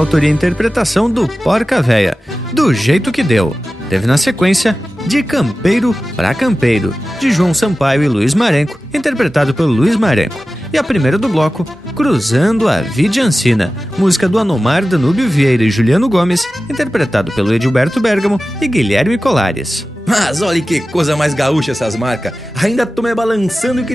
Autoria e interpretação do Porca Véia, do jeito que deu. Teve na sequência De Campeiro pra Campeiro, de João Sampaio e Luiz Marenco, interpretado pelo Luiz Marenco. E a primeira do bloco, Cruzando a Vidiancina, música do Anomar Danúbio Vieira e Juliano Gomes, interpretado pelo Edilberto Bergamo e Guilherme Colares. Mas olha que coisa mais gaúcha essas marcas. Ainda tô me balançando que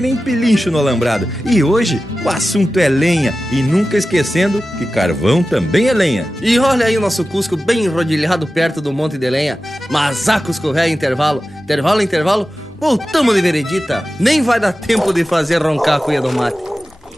nem pilincho no alambrado. E hoje assunto é lenha. E nunca esquecendo que carvão também é lenha. E olha aí o nosso Cusco bem enrodilhado perto do Monte de Lenha. Mas a Cusco Ré intervalo. Intervalo, intervalo. Voltamos de veredita. Nem vai dar tempo de fazer roncar a cuia do mate.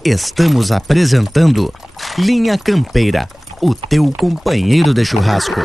Estamos apresentando Linha Campeira, o teu companheiro de churrasco.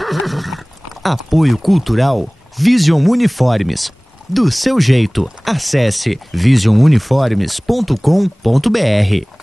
Apoio Cultural Vision Uniformes. Do seu jeito, acesse visionuniformes.com.br.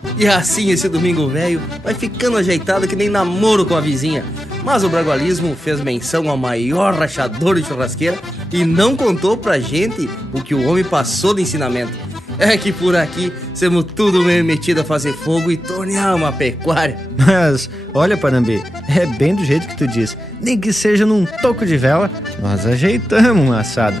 E assim esse domingo velho vai ficando ajeitado que nem namoro com a vizinha. Mas o Bragualismo fez menção ao maior rachador de churrasqueira e não contou pra gente o que o homem passou de ensinamento. É que por aqui somos tudo meio metido a fazer fogo e tornear uma pecuária. Mas, olha, Panambi, é bem do jeito que tu diz. Nem que seja num toco de vela, nós ajeitamos um assado.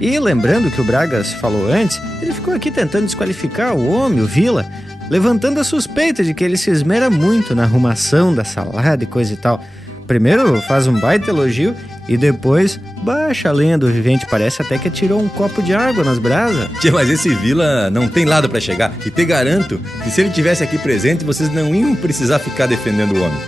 E lembrando que o Bragas falou antes, ele ficou aqui tentando desqualificar o homem, o Vila, levantando a suspeita de que ele se esmera muito na arrumação da salada e coisa e tal. Primeiro faz um baita elogio e depois baixa a lenha do vivente. Parece até que tirou um copo de água nas brasas. Tia, mas esse Vila não tem lado para chegar. E te garanto que se ele tivesse aqui presente, vocês não iam precisar ficar defendendo o homem.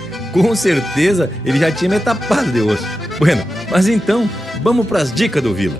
Com certeza ele já tinha me tapado de osso. Bueno, mas então, vamos pras dicas do Vila.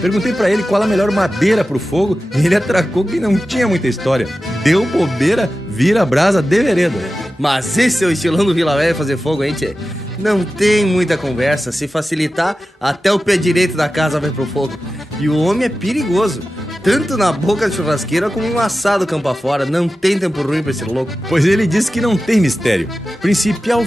Perguntei para ele qual a melhor madeira pro fogo e ele atracou que não tinha muita história. Deu bobeira, vira brasa de vereda. Mas esse é o estilão do Vila Velha fazer fogo, hein, tchê? Não tem muita conversa. Se facilitar, até o pé direito da casa vai pro fogo. E o homem é perigoso. Tanto na boca da churrasqueira como um assado campo afora. Não tem tempo ruim pra esse louco. Pois ele disse que não tem mistério. Principiar o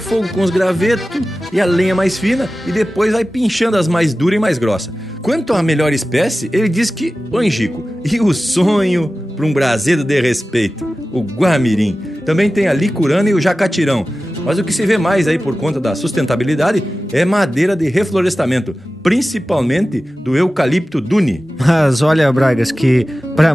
fogo com os gravetos e a lenha mais fina e depois vai pinchando as mais duras e mais grossas. Quanto à melhor espécie, ele diz que o angico. E o sonho para um brasedo de respeito, o guamirim. Também tem a licurana e o jacatirão. Mas o que se vê mais aí por conta da sustentabilidade é madeira de reflorestamento, principalmente do eucalipto duni. Mas olha, Bragas, que para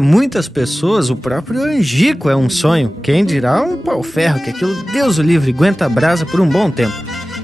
muitas pessoas o próprio angico é um sonho. Quem dirá um pau-ferro, que aquilo, Deus o livre, aguenta a brasa por um bom tempo.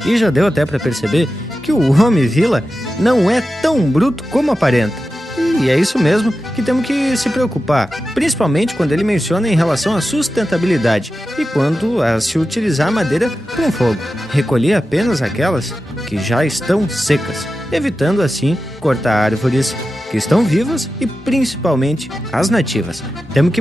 E já deu até para perceber que o homem vila não é tão bruto como aparenta. E é isso mesmo que temos que se preocupar, principalmente quando ele menciona em relação à sustentabilidade e quando a se utilizar madeira para fogo. Recolher apenas aquelas que já estão secas, evitando assim cortar árvores que estão vivas e principalmente as nativas. Temos que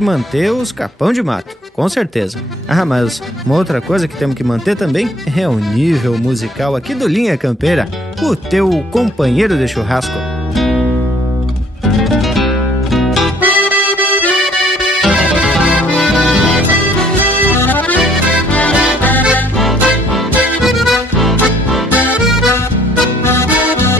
manter os capão de mato, com certeza. Ah, mas uma outra coisa que temos que manter também é o nível musical aqui do Linha Campeira, o teu companheiro de churrasco.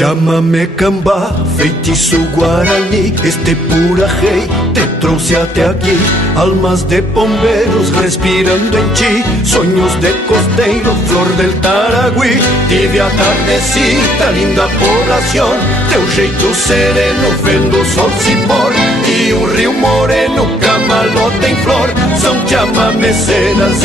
Chamame camba, feitiço guarani, este pura rei te trouxe até aqui. Almas de bombeiros respirando em ti, sonhos de costeiro, flor del Taragüi. Tive a tardecita, linda poblação, teu jeito sereno, vendo o sol se pôr. E um rio moreno, camalota em flor, são chamameceras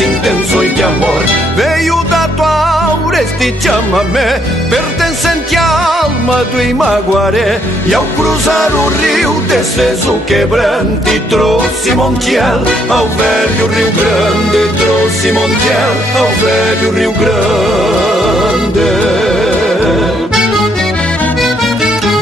intenções de amor. Veio da tua aura este chamamé, pertencente à alma do Imaguaré E ao cruzar o rio desfez o quebrante E trouxe Montiel ao velho Rio Grande Trouxe Montiel ao velho Rio Grande.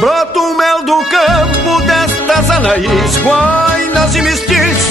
Brota o mel do campo destas anaís Guainas e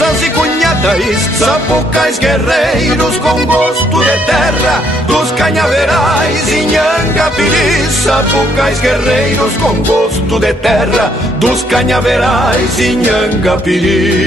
mestiças e cunhatais Sapucais guerreiros com gosto de terra Dos canhaverais e Nhangapiri Sapucais guerreiros com gosto de terra Dos canhaverais e Nhangapiri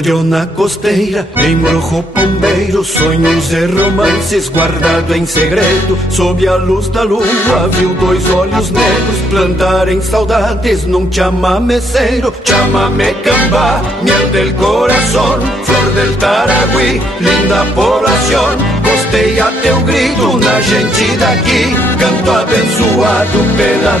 Costeira, embrujo pombeiro, sonhos e romances guardado em segredo. Sob a luz da lua, viu dois olhos negros plantarem saudades num chamameceiro. Chamame camba, miel del corazón, flor del Taragüi, linda población. Gostei a teu grito na gente daqui, canto abençoado pela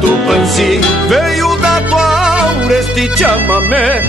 Tupanci. Veio da tua aura este chamamé,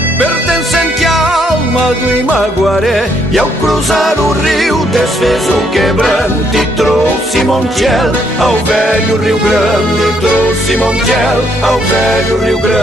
do Imaguaré E ao cruzar o rio desfez o quebrante trouxe Montiel ao velho Rio Grande Trouxe Montiel ao velho Rio Grande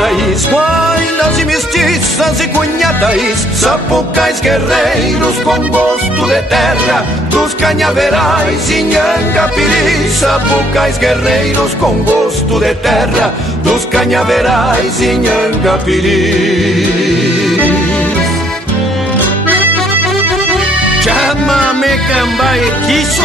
Guainas Índias e mestiças e cunhadas Sapucais guerreiros com gosto de terra Dos canhaverais e nhangapiri Sapucais guerreiros com gosto de terra Dos canhaverais e nhangapiris Chamame cambae, quiso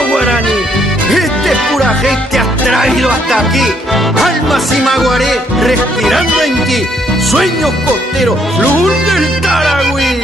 guaraní Este pura rey te ha traído hasta aquí. Alma maguaré respirando en ti. Sueños costeros, flor del Taragüí.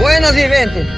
Buenas, vivente.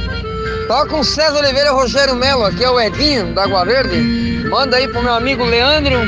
Toca um César Oliveira Rogério Melo, aqui é o Edinho, da Água Verde. Manda aí pro meu amigo Leandro,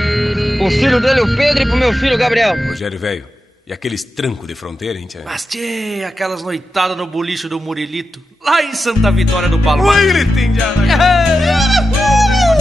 o filho dele, o Pedro, e pro meu filho, Gabriel. Rogério, velho, e aqueles trancos de fronteira, hein, tia? Mas, tchê, aquelas noitadas no bolicho do Murilito, lá em Santa Vitória do Palmar. Oi, gritinho,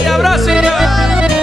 E abraço, Quando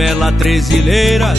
estramela três ilheiras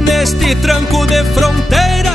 Neste tranco de fronteira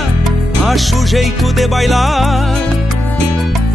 Acho jeito de bailar.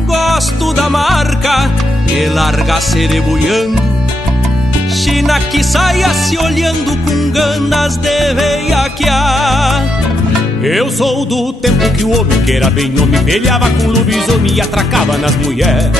Gosto da marca Que larga cerebuiando. China que saia se olhando Com ganas de veiaquear. Eu sou do tempo que o homem que era bem homem Pelhava com lobisomem e atracava nas mulheres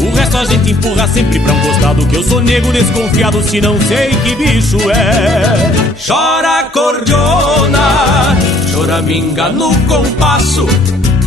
O resto a gente empurra sempre pra um costado Que eu sou nego desconfiado se não sei que bicho é Chora cordiona, choraminga no compasso,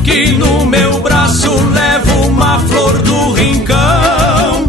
que no meu braço levo uma flor do rincão.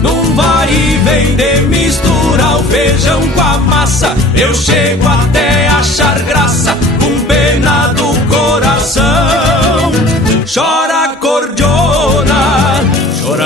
Num vai e vem de misturar o feijão com a massa, eu chego até achar graça com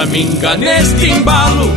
choraminga neste embalo.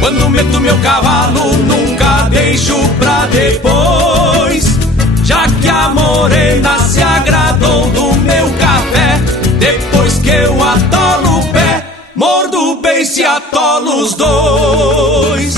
Quando meto meu cavalo, nunca deixo pra depois. Já que a morena se agradou do meu café, depois que eu atolo o pé, mordo o beice e atolo os dois.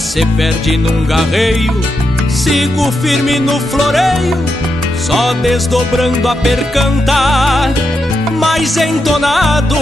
Se perde num garreio. Sigo firme no floreio, só desdobrando a percantar. Mais entonado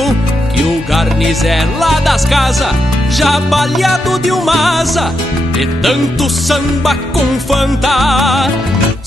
que o garnizé lá das casas, já baleado de uma asa, de tanto samba com fanta.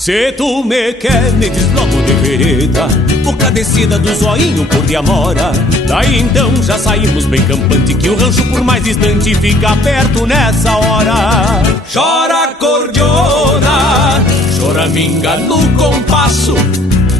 Se tu me quer, me diz logo de vereda Boca descida do zoinho por de amora Daí então já saímos bem campante Que o rancho por mais distante fica perto nessa hora Chora cordiona, choraminga no compasso,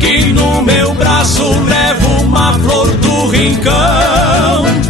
que no meu braço levo uma flor do rincão.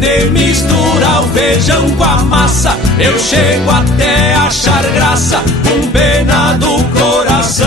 De misturar o feijão com a massa, eu chego até achar graça com pena do coração.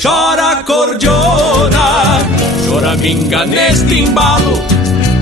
Chora cordiona, choraminga neste embalo.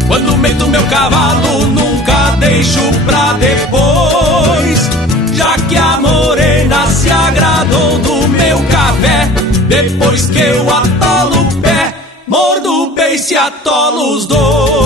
Quando meto meu cavalo, nunca deixo pra depois. Já que a morena se agradou do meu café, depois que eu atolo o pé, mordo o beice e atolo os dois.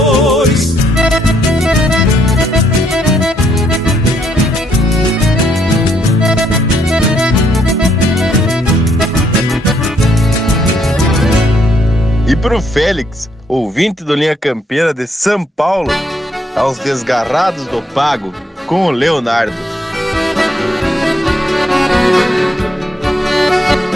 Pro Félix, ouvinte do Linha Campeira de São Paulo, aos desgarrados do Pago, com o Leonardo.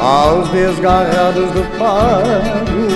aos desgarrados do pago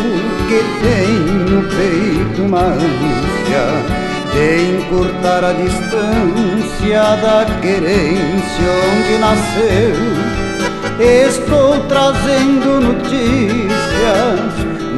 que tem no peito uma ânsia de encurtar a distância da querência onde nasceu. Estou trazendo notícias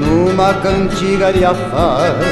numa cantiga de afago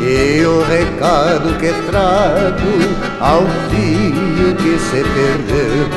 e o recado que trago ao filho que se perdeu.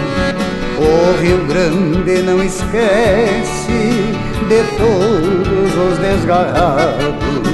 O Rio Grande não esquece de todos os desgarrados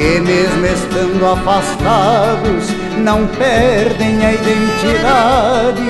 que, mesmo estando afastados, não perdem a identidade.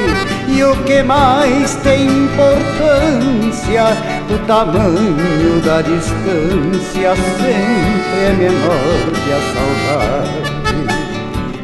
E o que mais tem importância, o tamanho da distância sempre é menor que a saudade.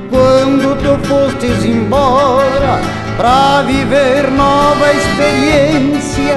Quando tu fostes embora pra viver nova experiência,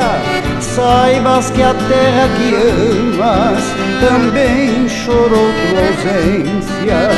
saibas que a terra que amas também chorou tua ausência.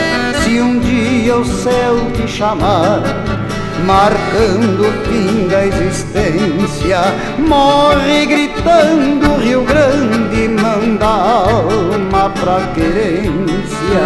Se um dia o céu te chamar, marcando o fim da existência, morre gritando Rio Grande, manda alma pra querência.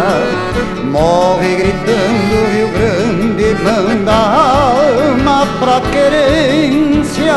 Morre gritando Rio Grande, manda alma pra querência.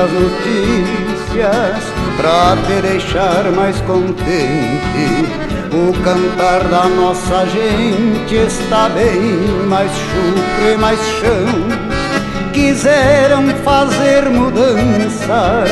Outras notícias pra te deixar mais contente. O cantar da nossa gente está bem mais chucro e mais chão. Quiseram fazer mudanças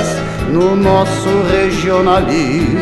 no nosso regionalismo,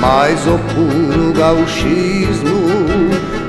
mas o puro gauchismo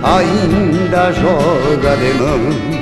ainda joga de mão.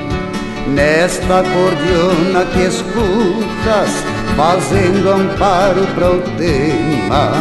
Nesta cordiona que escutas, fazendo amparo para o tema,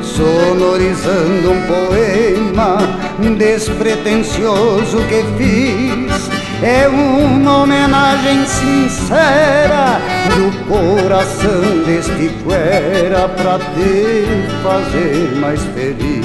sonorizando um poema despretensioso que fiz. É uma homenagem sincera do coração deste cuera pra te fazer mais feliz.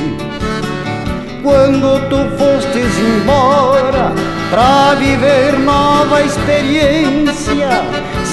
Quando tu fostes embora pra viver nova experiência,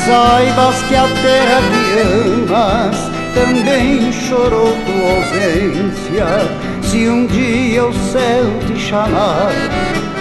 saibas que a terra que amas também chorou tua ausência. Se um dia o céu te chamar,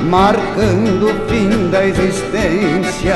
marcando o fim da existência,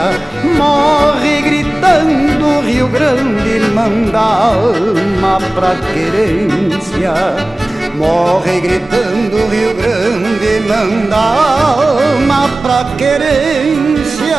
morre gritando Rio Grande, manda a alma pra querência. Morre gritando Rio Grande, manda alma pra querência.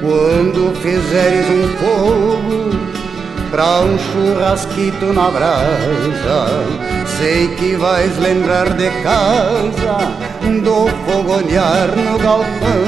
Quando fizeres um fogo pra um churrasquito na brasa, sei que vais lembrar de casa, do fogonear no galpão.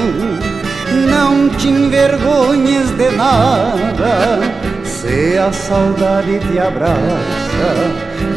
Não te envergonhes de nada, se a saudade te abraça,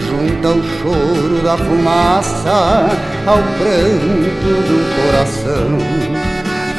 junta o choro da fumaça ao pranto do coração.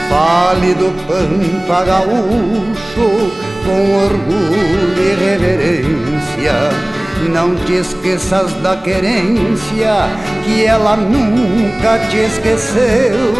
Fale do pampa gaúcho com orgulho e reverência. Não te esqueças da querência que ela nunca te esqueceu.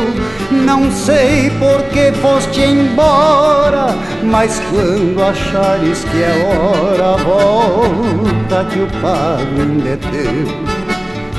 Não sei por que foste embora, mas quando achares que é hora, volta que o pago ainda é teu.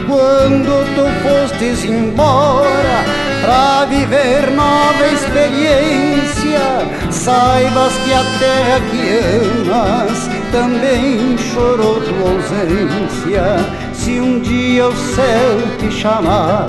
Quando tu fostes embora pra viver nova experiência, saibas que a terra que amas também chorou tua ausência. Se um dia o céu te chamar,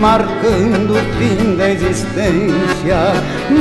marcando o fim da existência,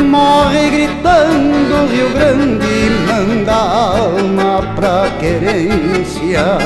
morre gritando Rio Grande, manda a alma pra querência.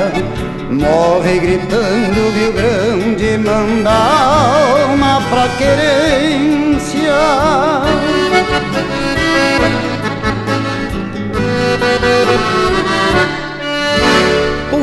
Morre gritando Rio Grande, manda a alma pra querência.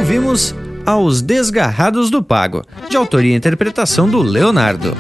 Ouvimos Aos Desgarrados do Pago, de autoria e interpretação do Leonardo.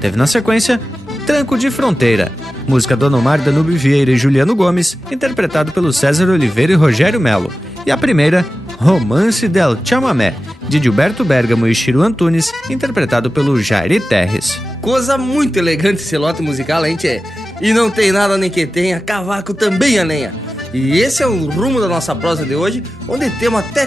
Teve na sequência Tranco de Fronteira, música do Anomar Danube Vieira e Juliano Gomes, interpretado pelo César Oliveira e Rogério Melo. E a primeira, Romance del Chamamé, de Gilberto Bergamo e Chiru Antunes, interpretado pelo Jair Terres. Coisa muito elegante esse lote musical, hein, tchê? E não tem nada nem que tenha, cavaco também a lenha. E esse é o rumo da nossa prosa de hoje, onde temos até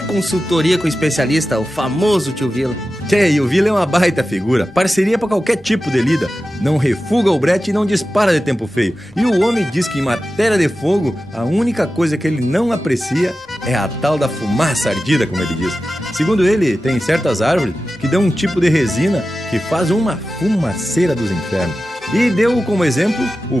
consultoria com o especialista, o famoso tio Vila. Tchê, e o Vila é uma baita figura, parceria para qualquer tipo de lida. Não refuga o brete e não dispara de tempo feio. E o homem diz que em matéria de fogo, a única coisa que ele não aprecia é a tal da fumaça ardida, como ele diz. Segundo ele, tem certas árvores que dão um tipo de resina que faz uma fumaceira dos infernos. E deu como exemplo o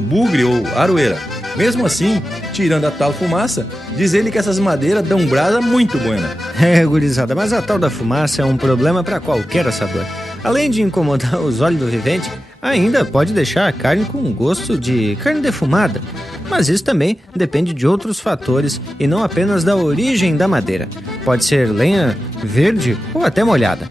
bugre ou aroeira. Mesmo assim, tirando a tal fumaça, diz ele que essas madeiras dão brasa muito buena. É, gurizada, mas a tal da fumaça é um problema para qualquer assador. Além de incomodar os olhos do vivente, ainda pode deixar a carne com gosto de carne defumada. Mas isso também depende de outros fatores e não apenas da origem da madeira. Pode ser lenha verde ou até molhada.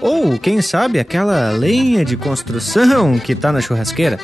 Ou, quem sabe, aquela lenha de construção que tá na churrasqueira.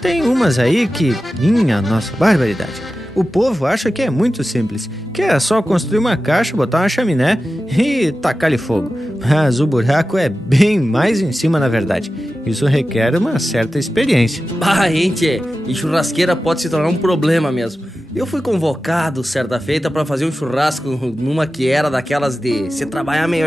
Tem umas aí que, minha nossa barbaridade. O povo acha que é muito simples, que é só construir uma caixa, botar uma chaminé e tacar-lhe fogo. Mas o buraco é bem mais em cima, na verdade. Isso requer uma certa experiência. Ah, gente, e churrasqueira pode se tornar um problema mesmo. Eu fui convocado certa feita para fazer um churrasco numa que era daquelas de se trabalhar meio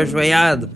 ajoelhado.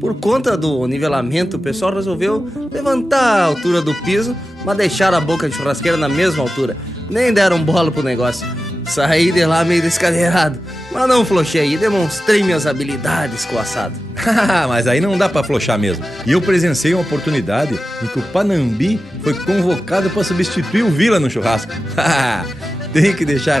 Por conta do nivelamento, o pessoal resolveu levantar a altura do piso, mas deixar a boca de churrasqueira na mesma altura. Nem deram bola pro negócio. Saí de lá meio descadeirado, mas não flochei e demonstrei minhas habilidades com o assado. mas aí não dá para flochar mesmo. E eu presenciei uma oportunidade em que o Panambi foi convocado para substituir o Vila no churrasco. Tem que deixar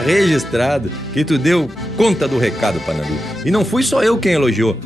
registrado que tu deu conta do recado, Panambi. E não fui só eu quem elogiou.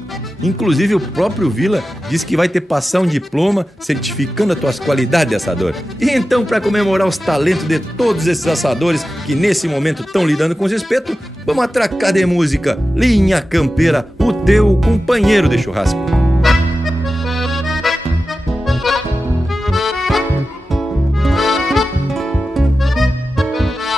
Inclusive o próprio Vila disse que vai ter passar um diploma certificando as tuas qualidades de assador. E então, para comemorar os talentos de todos esses assadores que nesse momento estão lidando com os espetos, vamos atracar de música Linha Campeira, o teu companheiro de churrasco.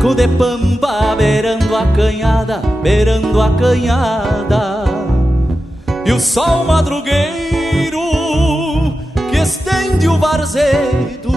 Naco de pampa beirando a canhada, beirando a canhada. E o sol madrugueiro que estende o varzedo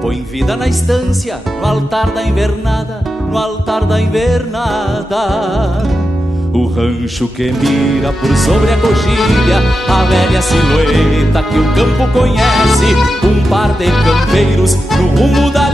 põe vida na estância, no altar da invernada, no altar da invernada. O rancho que mira por sobre a coxilha A velha silhueta que o campo conhece Um par de campeiros no rumo da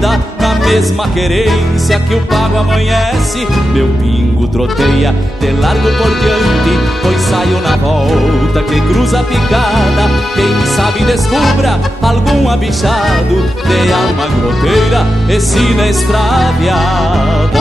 lida Na mesma querência que o pago amanhece. Meu pingo troteia de largo por diante Pois saio na volta que cruza a picada. Quem sabe descubra algum abichado De alma groteira e sina extraviada.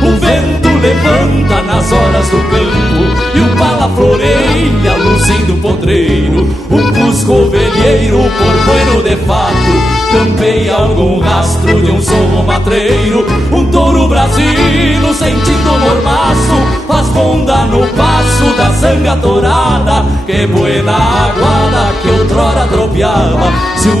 O vento levanta nas horas do campo E o pala floreia luzindo o potreiro. Um cusco ovelheiro por bueno de fato Campeia algum rastro de um sorro matreiro Um touro brasino sentindo mormaço Faz ronda no passo da sanga torada Que buena aguada que outrora tropeava Se o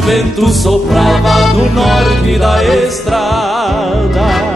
vento soprava do norte da estrada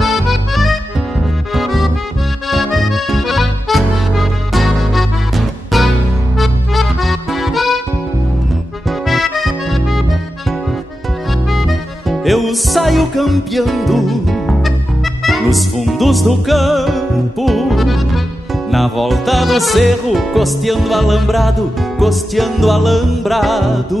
alambrado, costeando alambrado.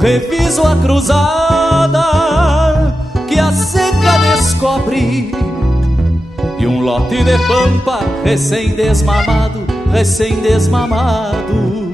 Reviso a cruzada que a seca descobre. E um lote de pampa recém-desmamado, recém-desmamado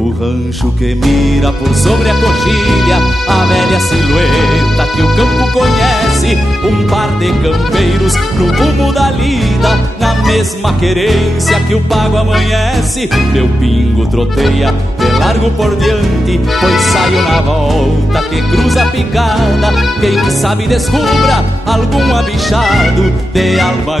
rancho que mira por sobre a coxilha A velha silhueta que o campo conhece Um par de campeiros no rumo da lida Na mesma querência que o pago amanhece. Meu pingo troteia de largo por diante Pois saio na volta que cruza a picada. Quem sabe descubra algum abichado De alma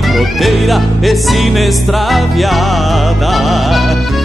groteira e sinestraviada.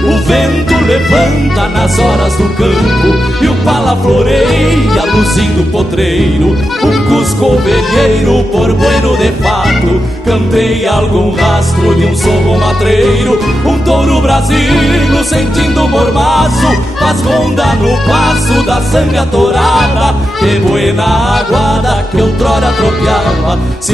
O vento levanta na nas horas do campo E o pala floreia, luzindo potreiro. Um cusco ovelheiro, por bueno de fato Cantei algum rastro de um sorro matreiro Um touro brasilo sentindo mormaço Faz ronda no passo da sanga torada Que buena aguada que outrora tropeava Se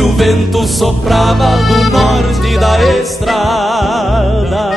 o vento soprava do norte da estrada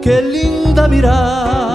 que linda mirada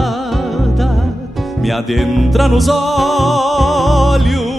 me adentra nos olhos.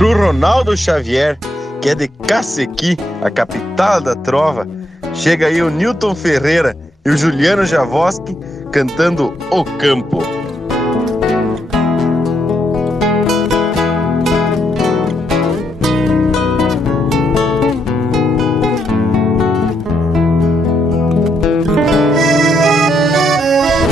Pro Ronaldo Xavier, que é de Cacequi, a capital da trova, chega aí o Newton Ferreira e o Juliano Javoski cantando O Campo.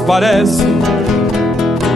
Parece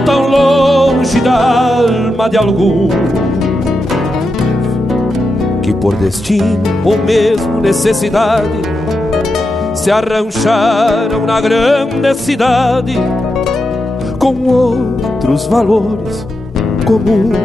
tão longe da alma de algum que por destino ou mesmo necessidade se arrancharam na grande cidade com outros valores comuns.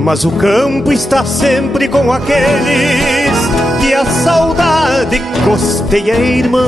Mas o campo está sempre com aqueles que a saudade costeia irmã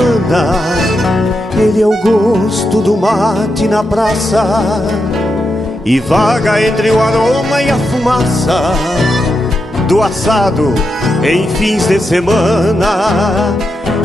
ele é o gosto do mate na praça. E vaga entre o aroma e a fumaça Do assado em fins de semana.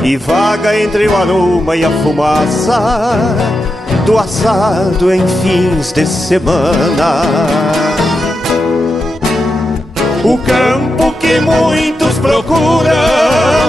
E vaga entre o aroma e a fumaça Do assado em fins de semana. O campo que muitos procuram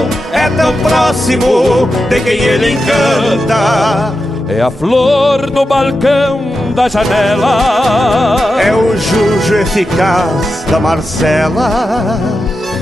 é tão próximo de quem ele encanta. É a flor no balcão da janela. É o jujo eficaz da Marcela,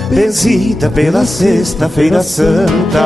benzida pela Sexta-feira Santa.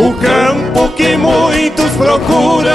O campo que muitos procuram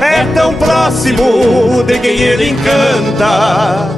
é tão próximo de quem ele encanta.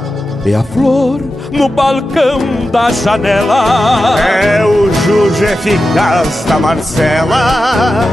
É a flor no balcão da janela. É o Juju eficaz da Marcela,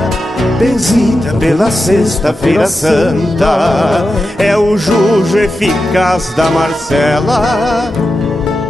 benzida pela Sexta-feira Santa. É o Juju eficaz da Marcela,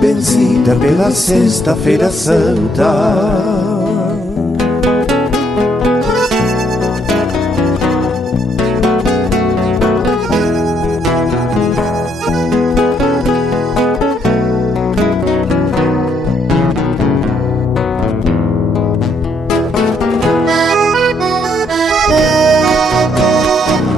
benzida pela Sexta-feira Santa.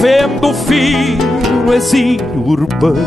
Vendo filho no exílio urbano,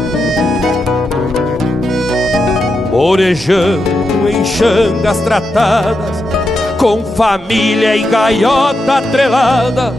orejando em xangas tratadas, com família e gaiota atrelada,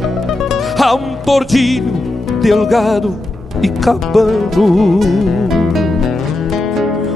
a um tordilho, delgado e cabano.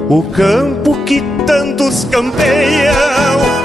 O campo que tantos campeiam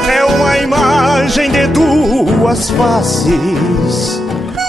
é uma imagem de duas faces,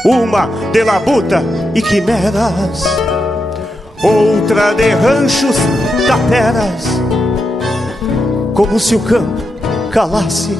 uma de labuta e quimeras, outra de ranchos taperas, como se o campo calasse,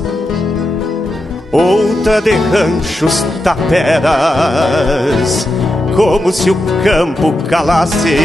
outra de ranchos taperas, como se o campo calasse.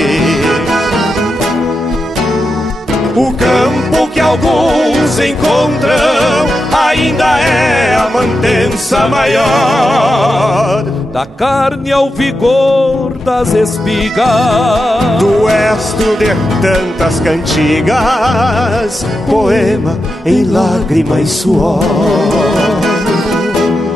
O campo que alguns encontram ainda é a mantença maior. Da carne ao vigor das espigas. Do estro de tantas cantigas, poema em lágrima e suor.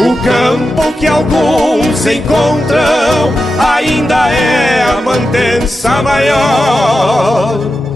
O campo que alguns encontram ainda é a mantença maior.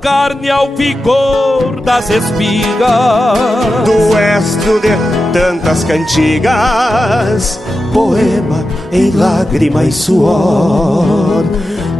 Carne ao vigor das espigas. Do estro de tantas cantigas, poema em lágrima e suor.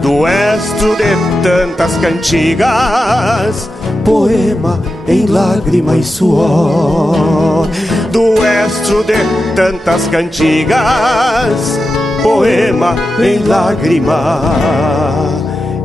Do estro de tantas cantigas, poema em lágrima e suor. Do estro de tantas cantigas, poema em lágrima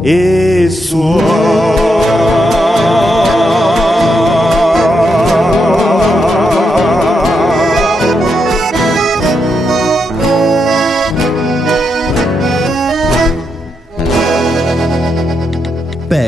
e suor.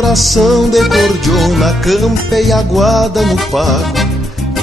Coração de cordiona campeia aguada no pago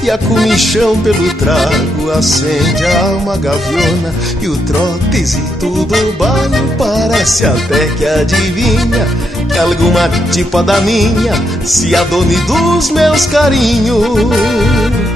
E a comichão pelo trago acende a alma gaviona E o trotezito do bairro parece até que adivinha Que alguma tipa da minha se adone dos meus carinhos.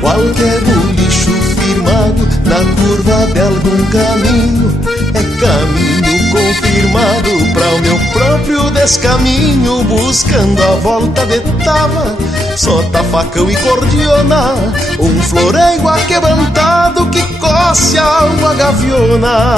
Qualquer bolicho firmado na curva de algum caminho É caminho confirmado para o meu próprio descaminho, buscando a volta de tava, sota facão e cordiona, um floreio aquebrantado que coce a alma gaviona.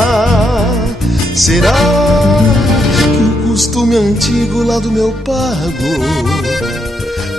Será que o costume antigo lá do meu pago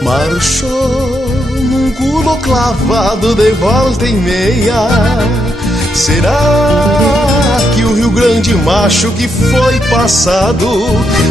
marchou num culo clavado de volta e meia? Será que o Rio Grande macho que foi passado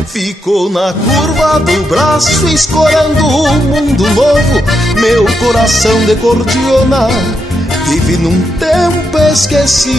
ficou na curva do braço, escorando um mundo novo? Meu coração de cordiona vive num tempo esquecido.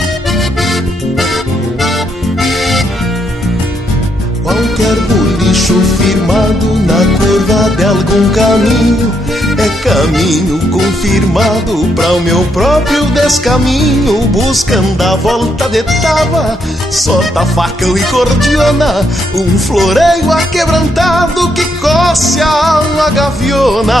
Curva de algum caminho é caminho confirmado para o meu próprio descaminho, buscando a volta de tava, solta facão e cordiona, um floreio aquebrantado que coce a alma gaviona.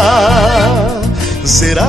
Será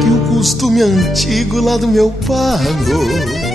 que o costume antigo lá do meu pago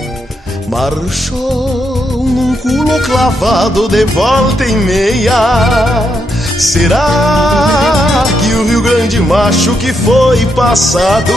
marchou num culo clavado de volta e meia. Será que o Rio Grande macho que foi passado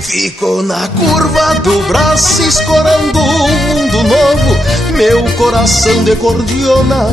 ficou na curva do braço, escorando um mundo novo? Meu coração de cordiona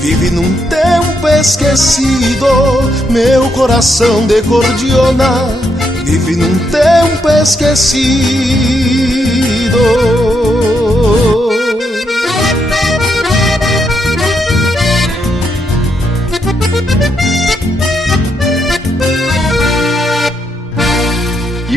vive num tempo esquecido. Meu coração de cordiona vive num tempo esquecido.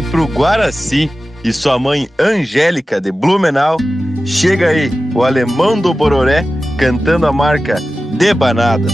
E pro Guaraci, e sua mãe Angélica de Blumenau, chega aí o alemão do Bororé cantando a marca Debanada.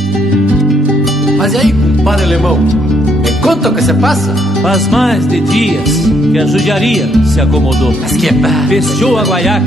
Mas e aí, compadre alemão? Me conta o que se passa? Faz mais de dias que a judiaria se acomodou. Mas que é Fechou a guaiaca,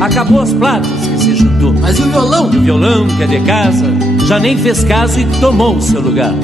acabou as platas que se juntou. Mas e o violão? E o violão, que é de casa, já nem fez caso e tomou o seu lugar.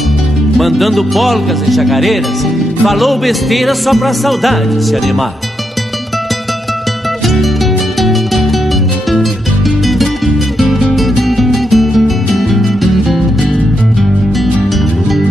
Mandando polcas e chacareiras, falou besteira só pra saudade se animar.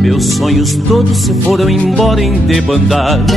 Meus sonhos todos se foram embora em debandada.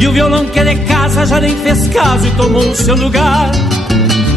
E o violão que é de casa já nem fez caso e tomou o seu lugar.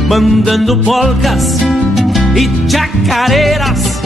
Mandando polcas e chacareiras.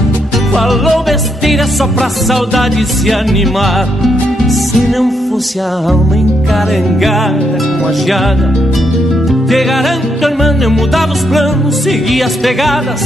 Falou besteira só pra saudade se animar. Se não fosse a alma encarangada com a geada, te garanto, irmão, eu mudava os planos, seguia as pegadas.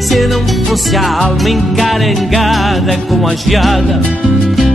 Se não fosse a alma encarangada com a geada,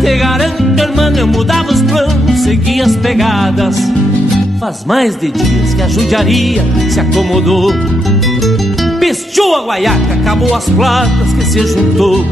te garanto, irmão, eu mudava os planos, seguia as pegadas. Faz mais de dias que a judiaria se acomodou. Pestou a guaiaca, acabou as platas que se juntou.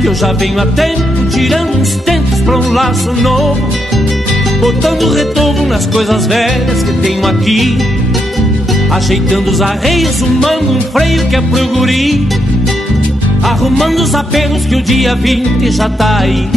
Que eu já venho a tempo tirando uns tentos pra um laço novo. Botando retorno nas coisas velhas que tenho aqui. Ajeitando os arreios, um mango, um freio que é pro guri. Arrumando os apelos que o dia 20 já tá aí.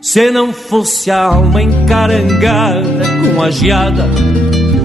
Se não fosse a alma encarangada com a geada,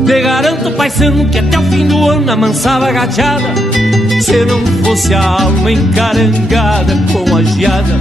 te garanto, paisano, que até o fim do ano amansava a gateada. Se não fosse a alma encarangada com a geada,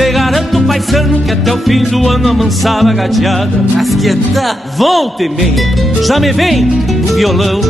te garanto, paisano, que até o fim do ano amansava a gateada. Mas que tá? Volta e meia, já me vem o violão.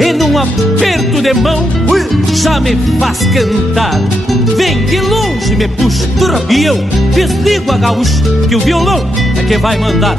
E num aperto de mão, já me faz cantar. Vem de longe, me puxa, e eu desligo a gaúcha, que o violão é que vai mandar.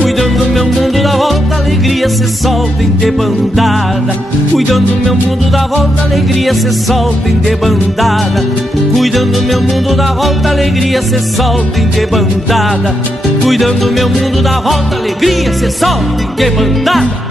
Cuidando meu mundo da volta, alegria se solta em debandada. Cuidando meu mundo da volta, alegria se solta em debandada. Cuidando meu mundo da volta, alegria se solta em debandada. Cuidando meu mundo da volta, alegria se solta em debandada.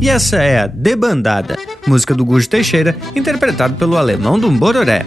E essa é a Debandada, música do Gujo Teixeira, interpretado pelo alemão do Bororé.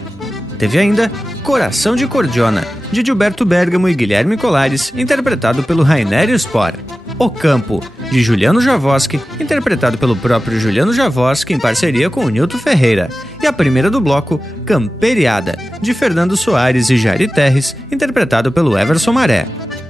Teve ainda Coração de Cordiona, de Gilberto Bergamo e Guilherme Colares, interpretado pelo Rainério Spor. O Campo, de Juliano Javoski, interpretado pelo próprio Juliano Javoski em parceria com o Nilton Ferreira. E a primeira do bloco, Camperiada, de Fernando Soares e Jairi Terres, interpretado pelo Everson Maré.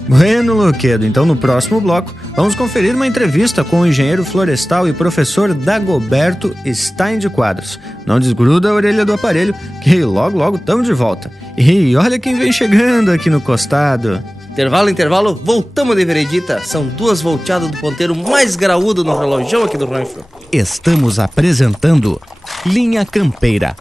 Bueno, Luquedo, então no próximo bloco vamos conferir uma entrevista com o engenheiro florestal e professor Dagoberto Stein de Quadros. Não desgruda a orelha do aparelho, que logo logo estamos de volta. E olha quem vem chegando aqui no costado. Intervalo, intervalo, voltamos de veredita. São duas volteadas do ponteiro mais graúdo no relógio aqui do rancho. Estamos apresentando Linha Campeira,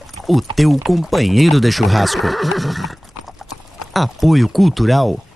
o teu companheiro de churrasco. Apoio Cultural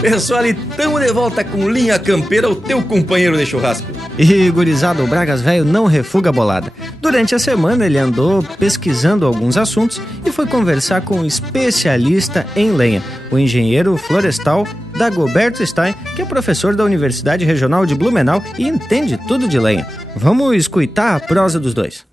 Pessoal, estamos de volta com Linha Campeira, o teu companheiro de churrasco. E gurizada, o Bragas Velho não refuga a bolada. Durante a semana ele andou pesquisando alguns assuntos e foi conversar com um especialista em lenha, o engenheiro florestal Dagoberto Stein, que é professor da Universidade Regional de Blumenau e entende tudo de lenha. Vamos escutar a prosa dos dois.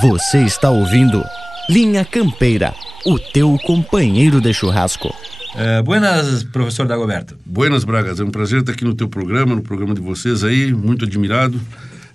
Você está ouvindo Linha Campeira, o teu companheiro de churrasco. É, buenas, professor Dagoberto. Buenas, Bragas. É um prazer estar aqui no teu programa, no programa de vocês aí, muito admirado.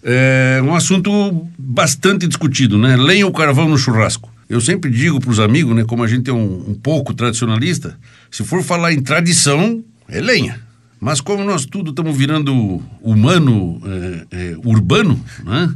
É um assunto bastante discutido, né? Lenha ou carvão no churrasco. Eu sempre digo para os amigos, né, como a gente é um, um pouco tradicionalista, se for falar em tradição, é lenha. Mas como nós tudo estamos virando humano, é, é, urbano, né?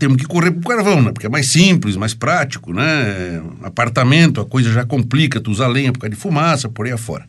Temos que correr pro carvão, né? Porque é mais simples, mais prático, né? Apartamento, a coisa já complica, tu usa lenha por causa de fumaça, por aí afora.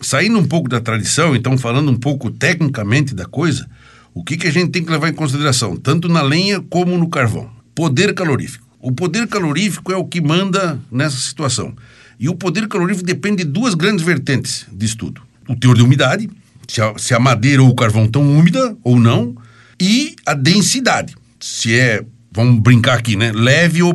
Saindo um pouco da tradição, então falando um pouco tecnicamente da coisa, o que, que a gente tem que levar em consideração, tanto na lenha como no carvão? Poder calorífico. O poder calorífico é o que manda nessa situação. E o poder calorífico depende de duas grandes vertentes de estudo: o teor de umidade, se a, se a madeira ou o carvão estão úmida ou não, e a densidade, se é, vamos brincar aqui, né, leve ou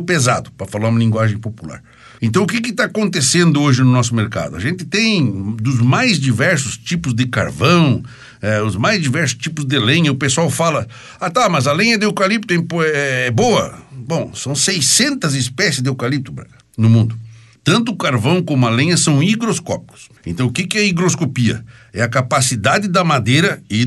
pesado, para falar uma linguagem popular. Então, o que está acontecendo hoje no nosso mercado? A gente tem dos mais diversos tipos de carvão, é, os mais diversos tipos de lenha. O pessoal fala: ah, tá, mas a lenha de eucalipto é, é boa. Bom, são 600 espécies de eucalipto no mundo. Tanto o carvão como a lenha são higroscópicos. Então, o que, é higroscopia? É a capacidade da madeira e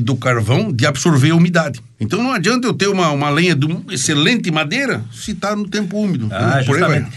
do carvão de absorver a umidade. Então, não adianta eu ter uma, uma lenha de uma excelente madeira se está no tempo úmido. Ah.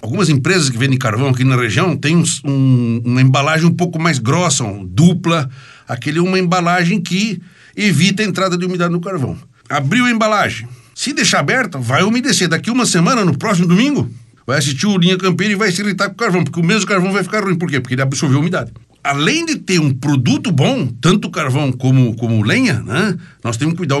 Algumas empresas que vendem carvão aqui na região têm uns- um- uma embalagem um pouco mais grossa, um, dupla. Aquele é uma embalagem que evita a entrada de umidade no carvão. Abriu a embalagem. Se deixar aberta, vai umedecer. Daqui uma semana, no próximo domingo, vai assistir o Linha Campeira e vai se irritar com o carvão, porque o mesmo carvão vai ficar ruim. Por quê? Porque ele absorveu a umidade. Além de ter um produto bom, tanto carvão como, como lenha, né? Nós temos que cuidar da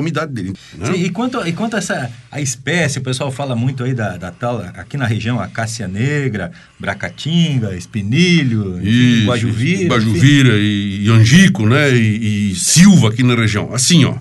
umidade dele. né? Sim, e quanto, e quanto a essa a espécie, o pessoal fala muito aí da, da tal, aqui na região, a cássia negra, bracatinga, espinilho, enfim, Isso, guajuvira. Guajuvira e, e angico, né? E, e silva aqui na região. Assim, ó.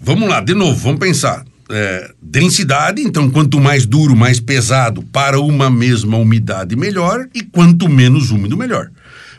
Vamos lá, de novo, vamos pensar. É, densidade, então quanto mais duro, mais pesado para uma mesma umidade, melhor. E quanto menos úmido, melhor.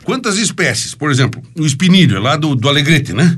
Quantas espécies? Por exemplo, o espinilho, é lá do, do Alegrete, né?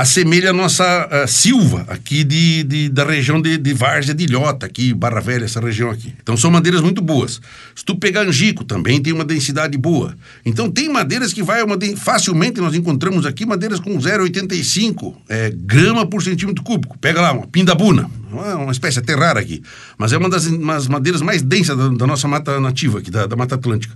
Assemelha a nossa ah, silva aqui de, de- da região de, de Várzea de Ilhota, aqui, Barra Velha, essa região aqui. Então são madeiras muito boas. Se tu pegar angico, também tem uma densidade boa. Então tem madeiras que vai uma den- facilmente nós encontramos aqui madeiras com 0,85 é, grama por centímetro cúbico. Pega lá, uma pindabuna, uma, uma espécie até rara aqui, mas é uma das madeiras mais densas da, da nossa mata nativa aqui, da, da Mata Atlântica.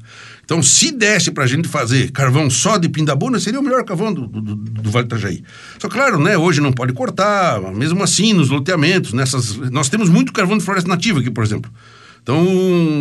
Então, se desse pra gente fazer carvão só de pindabuna, seria o melhor carvão do, do, do- Vale do Itajaí. Só claro, né, hoje não pode cortar, mesmo assim, nos loteamentos, nessas... Nós temos muito carvão de floresta nativa aqui, por exemplo. Então,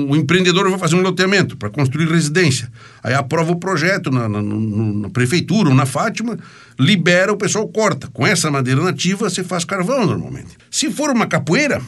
o empreendedor vai fazer um loteamento para construir residência. Aí aprova o projeto na, na- no- na prefeitura ou na Fátima, libera, o pessoal corta. Com essa madeira nativa, você faz carvão normalmente. Se for uma capoeira,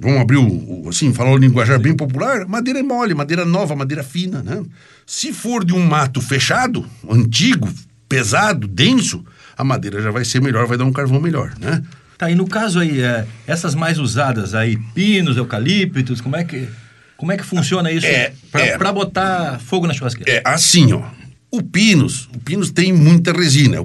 vamos abrir o, o- assim, falar o linguajar bem popular, madeira é mole, madeira nova, madeira fina, né? Se for de um mato fechado, antigo, pesado, denso, a madeira já vai ser melhor, vai dar um carvão melhor, né? Tá, e no caso aí, é, essas mais usadas aí, pinos, eucaliptos, como é que, como é que funciona isso É, pra, é. botar fogo na churrasqueira? É assim, ó. O Pinos, o Pinos tem muita resina, é o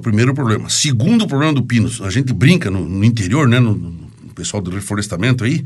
primeiro problema. Segundo problema do Pinos, a gente brinca no, no interior, né, no, no pessoal do reflorestamento aí,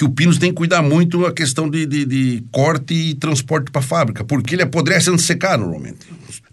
que o Pinos tem que cuidar muito a questão de, de- de corte e transporte para a fábrica, porque ele apodrece antes de secar normalmente.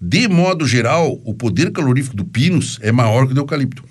De modo geral, o poder calorífico do Pinos é maior que o do eucalipto.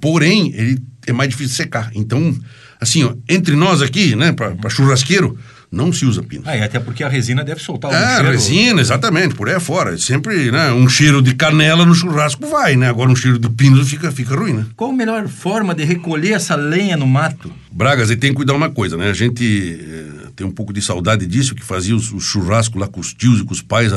Porém, ele é mais difícil de secar. Então, assim, ó, entre nós aqui, né, para churrasqueiro, não se usa pino. Ah, e até porque a resina deve soltar um É, cheiro. resina, exatamente, por aí afora. Sempre, né, um cheiro de canela no churrasco vai, né? Agora um cheiro de pino fica, fica ruim, né? Qual a melhor forma de recolher essa lenha no mato? Bragas, e tem que cuidar uma coisa, né? A gente eh, tem um pouco de saudade disso, que fazia os, os churrascos lá com os tios e com os pais há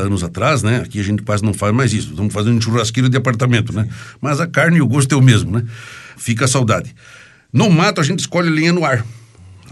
anos atrás, né? Aqui a gente quase não faz mais isso. Estamos fazendo um churrasqueiro de apartamento, né? Mas a carne e o gosto é o mesmo, né? Fica a saudade. No mato a gente escolhe lenha no ar.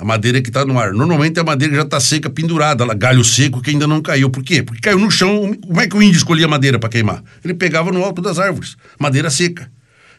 A madeira que está no ar. Normalmente a madeira já está seca, pendurada, galho seco que ainda não caiu. Por quê? Porque caiu no chão. Como é que o índio escolhia madeira para queimar? Ele pegava no alto das árvores, madeira seca.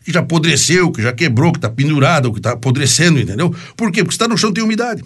Que já apodreceu, que já quebrou, que está pendurada, que está apodrecendo, entendeu? Por quê? Porque está no chão tem umidade.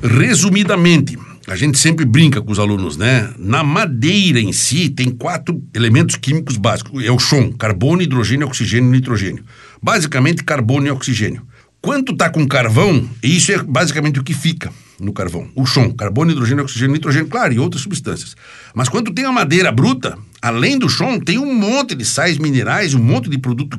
Resumidamente, a gente sempre brinca com os alunos, né? Na madeira em si tem quatro elementos químicos básicos. É o chão, carbono, hidrogênio, oxigênio e nitrogênio. Basicamente, carbono e oxigênio. Quando está com carvão, isso é basicamente o que fica no carvão. O chão, carbono, hidrogênio, oxigênio, nitrogênio, claro, e outras substâncias. Mas quando tem a madeira bruta, além do chão, tem um monte de sais minerais, um monte de produto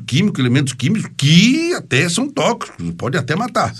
químico, elementos químicos que até são tóxicos, pode até matar.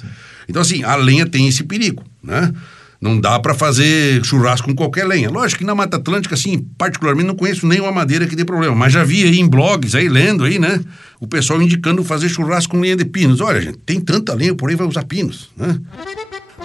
Então, assim, a lenha tem esse perigo, né? Não dá para fazer churrasco com qualquer lenha. Lógico que na Mata Atlântica, assim, particularmente não conheço nenhuma madeira que dê problema, mas já vi aí em blogs, aí lendo aí, né? O pessoal indicando fazer churrasco com lenha de pinos. Olha, gente, tem tanta lenha, por aí vai usar pinos, né?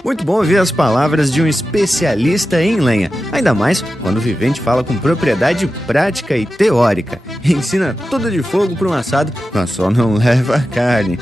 Muito bom ouvir as palavras de um especialista em lenha, ainda mais quando o vivente fala com propriedade prática e teórica. Ensina tudo de fogo para um assado, mas só não leva carne.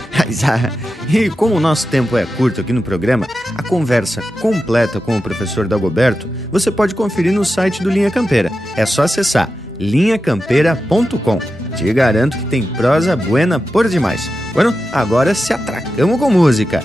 E como o nosso tempo é curto aqui no programa, a conversa completa com o professor Dagoberto você pode conferir no site do Linha Campeira. É só acessar linhacampeira.com. Te garanto que tem prosa buena por demais. Bueno, agora se atracamos com música.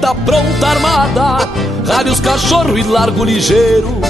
Tá pronta armada. Rádios cachorro e largo ligeiro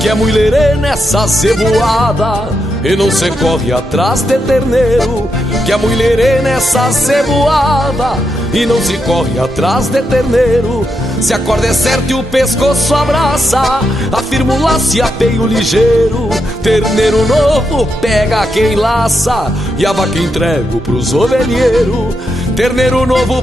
Que é mulherê nessa ceboada E não se corre atrás de terneiro Que é mulherê nessa ceboada E não se corre atrás de terneiro Se a corda é certa e o pescoço abraça. Afirma o laço e apeio ligeiro Terneiro novo pega quem laça. E a vaca entrego pros ovelheiros Terneiro novo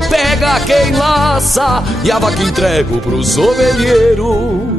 pega quem laça E a vaca entrego pros ovelheiros.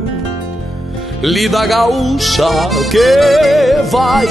Lida gaúcha que vai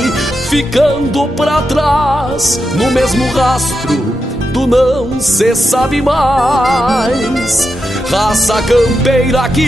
ficando pra trás No mesmo rastro do não se sabe mais. Raça campeira que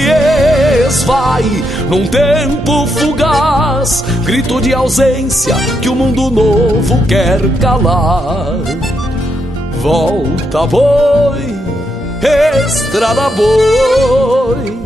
esvai num tempo fugaz Grito de ausência que o mundo novo quer calar volta boi, estrada boi,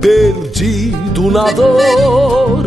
perdido na dor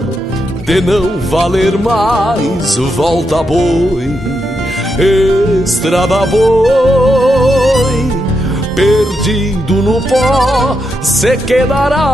de não valer mais, volta boi, estrada boi, perdido no pó se quedará,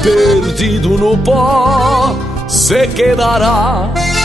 perdido no pó se quedará.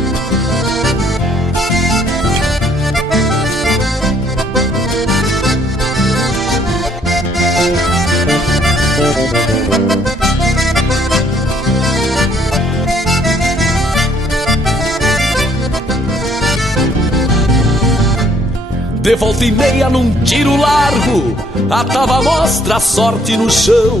De volta e meia num tiro largo. A tava mostra a sorte no chão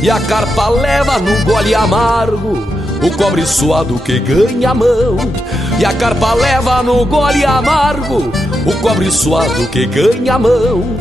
E a carpa leva no gole amargo. O cobre suado que ganha a mão E a carpa leva no gole amargo. O cobre suado que ganha a mão.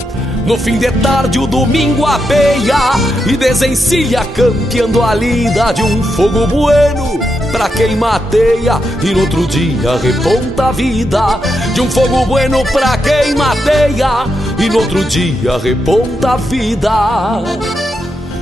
No fim de tarde o domingo apeia E desencilha campeando a lida de um fogo bueno Pra quem mateia e no outro dia reponta a vida. De um fogo bueno pra quem mateia E no outro dia reponta a vida.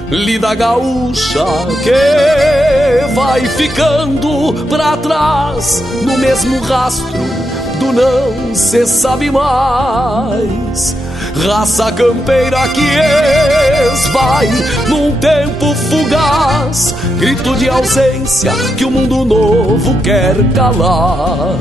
Lida gaúcha que vai ficando pra trás No mesmo rastro do não se sabe mais Raça campeira que esvai num tempo fugaz. Grito de ausência que o mundo novo quer calar.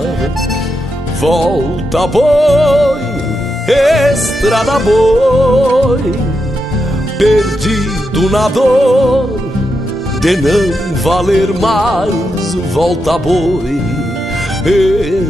Volta boi, estrada boi. Perdido na dor de não valer mais. Volta boi,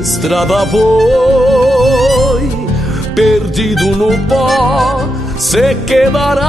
estrada boi perdido no pó se quedará.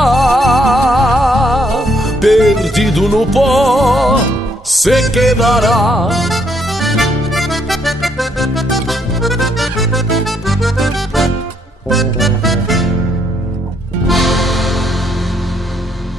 Perdido no pó se quedará.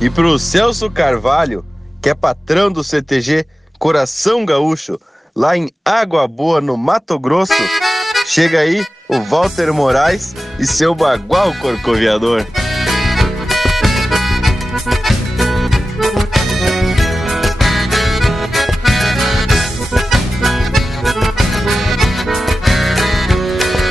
E pro Celso Carvalho, que é patrão do CTG Coração Gaúcho, lá em Água Boa, no Mato Grosso, Chega aí o Walter Moraes e seu bagual corcoviador.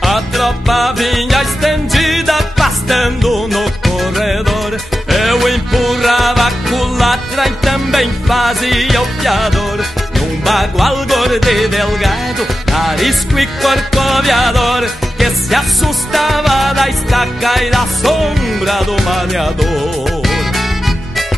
A tropa vinha estendida, pastando no corredor. Eu empurrava a culatra e também fazia o piador. Bagual gordo e delgado, arisco e corcoviador, que se assustava da estaca e da sombra do maneador.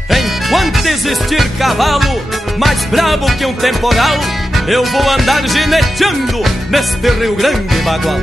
Enquanto existir cavalo mais bravo que um temporal, eu vou andar gineteando neste Rio Grande bagual.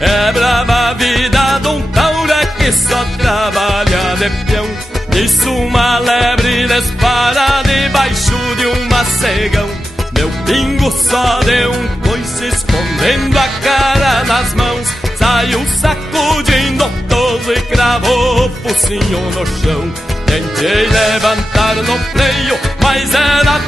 É brava a vida de um taura que só trabalha de peão. Nisso uma lebre dispara debaixo de um macegão. Meu pingo só deu um coice escondendo a cara nas mãos. Saiu sacudindo toso e cravou o focinho no chão. Tentei levantar no freio, mas era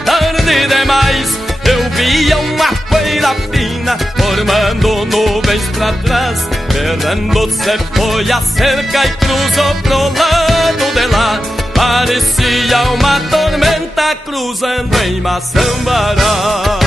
tarde demais. Eu via uma poeira fina formando nuvens pra trás. Berrando se foi a cerca e cruzou pro lado de lá. Parecia uma tormenta cruzando em Maçambará.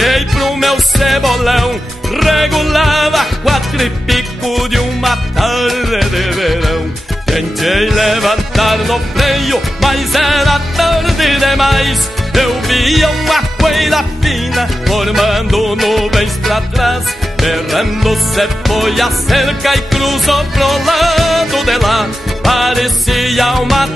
Olhei pro meu cebolão, regulava quatro e pico de uma tarde de verão. Tentei levantar no freio, mas era tarde demais. Eu via uma poeira fina formando nuvens pra trás. Berrando se foi a cerca e cruzou pro lado de lá. Parecia uma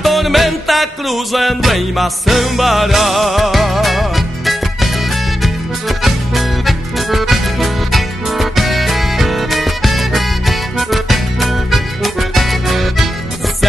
tormenta cruzando em Maçambará.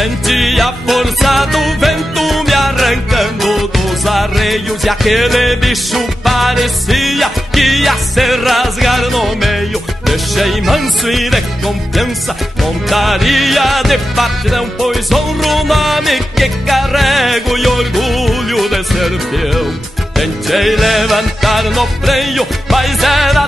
Senti a força do vento me arrancando dos arreios E aquele bicho parecia que ia se rasgar no meio. Deixei manso e de confiança, montaria de patrão Pois honro o nome que carrego e orgulho de ser peão Tentei levantar no freio, mas era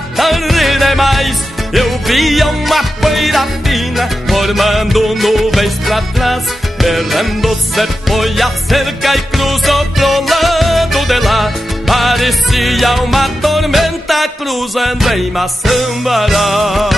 tarde demais eu via uma poeira fina formando nuvens pra trás. Berrando se foi a cerca e cruzou pro lado de lá. Parecia uma tormenta cruzando em Maçambará.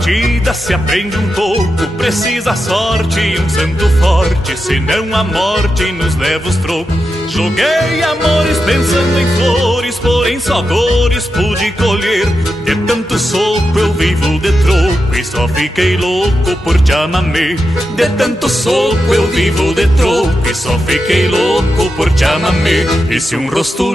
Partida se aprende um pouco. Precisa sorte e um santo forte, senão a morte nos leva os trocos. Joguei amores pensando em flores, porém só dores pude colher. De tanto soco eu vivo de troco e só fiquei louco por te amamê. De tanto soco eu vivo de troco e só fiquei louco por te amamê. E se um rosto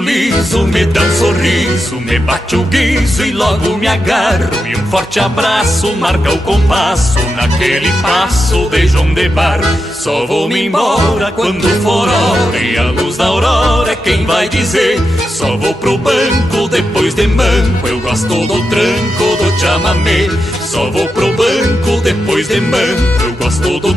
liso me dá um sorriso, me bate o guiso e logo me agarro. E um forte abraço marca o compasso naquele passo de João de Bar. Só vou-me embora quando for hora e a luz da aurora é quem vai dizer. Só vou pro banco depois de manco, eu gosto do tranco do chamamé. Só vou pro banco depois de manco, eu gosto do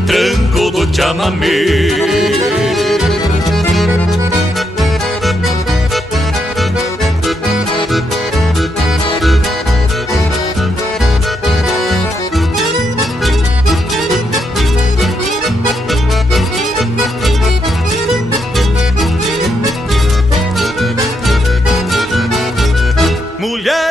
tranco do chamamé.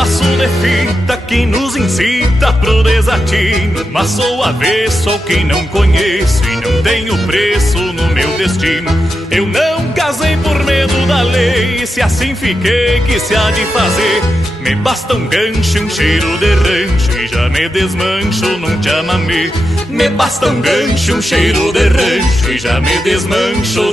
Laço de fita que nos incita pro desatino. Mas sou avesso ao que não conheço E não tenho preço no meu destino. Eu não casei por medo da lei se assim fiquei, que se há de fazer. Me basta um gancho, um cheiro de rancho e já me desmancho num chamamé. Me basta um gancho, um cheiro de rancho e já me desmancho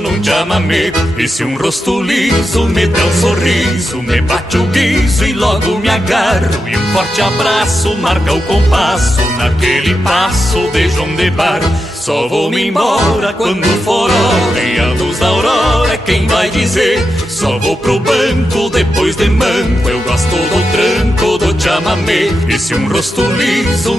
num chamamé. E se um rosto liso me dá um sorriso, me bate o guiso e logo me agarro. E um forte abraço marca o compasso naquele passo de João de Barro. Só vou me embora quando for hora E a luz da aurora é quem vai dizer Só vou pro banco depois de manco Eu gosto do tranco do chamamé E se um rosto liso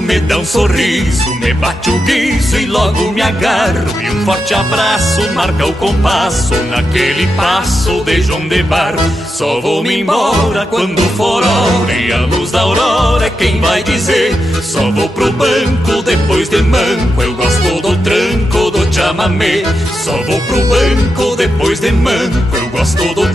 me dá um sorriso Me bate o guiso e logo me agarro. E um forte abraço marca o compasso Naquele passo de João de Barro Só vou me embora quando for hora E a luz da aurora é quem vai dizer. Só vou pro banco depois de manco Eu gosto do tranco do chamamé Só vou pro banco depois de manco Eu gosto do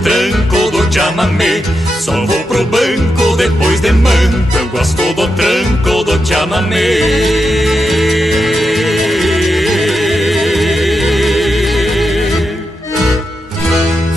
tranco do chamamé Só vou pro banco depois de manco Eu gosto do tranco do chamamé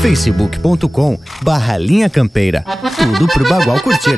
facebook.com barra linha campeira. Tudo pro Bagual curtir.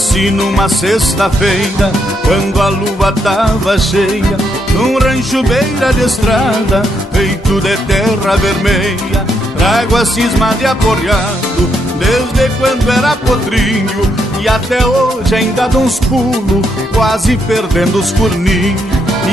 Nasci numa sexta-feira, quando a lua tava cheia, num rancho beira de estrada, feito de terra vermelha. Trago a cisma de aporreado, desde quando era potrinho, e até hoje ainda dou uns pulos, quase perdendo os corninhos.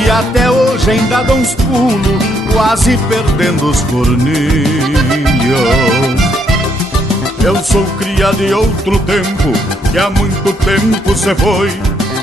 E até hoje ainda dou uns pulos, quase perdendo os corninhos. Eu sou cria de outro tempo, que há muito tempo se foi,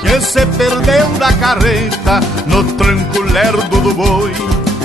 que se perdeu da carreta no tranco lerdo do boi.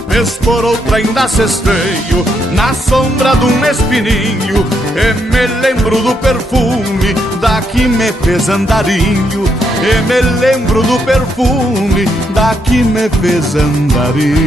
Vez por outra ainda cesteio, na sombra de um espininho, e me lembro do perfume da que me fez andarinho. E me lembro do perfume da que me fez andarinho.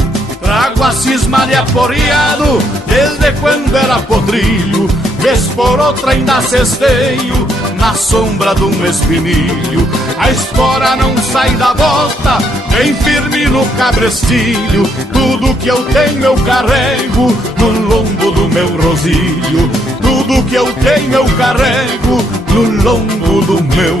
Trago a cisma de aporreado Desde quando era podrilho Vez por outra ainda cesteio Na sombra de um espinilho. A espora não sai da volta Bem firme no cabrestilho. Tudo que eu tenho eu carrego No lombo do meu rosilho. Tudo que eu tenho eu carrego No lombo do meu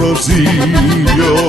rosilho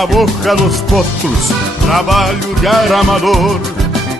com a boca dos potros, trabalho de aramador.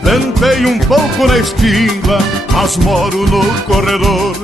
Tentei um pouco na esquina, mas moro no corredor.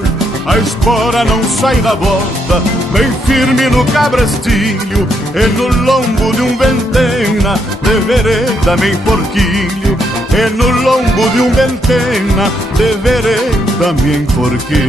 A espora não sai da bota, bem firme no cabrestilho E no lombo de um ventena, de vereda bem porquilho E no lombo de um ventena, de vereda bem porquilho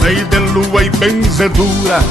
Sei de lua e benzedura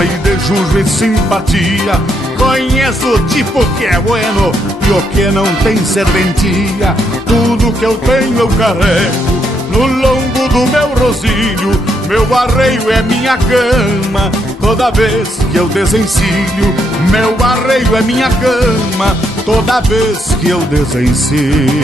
Sei de jujo e simpatia. Conheço o tipo que é bueno E o que não tem serventia. Tudo que eu tenho eu carrego No lombo do meu rosilho. Meu arreio é minha cama Toda vez que eu desencilho Meu arreio é minha cama Toda vez que eu desencilho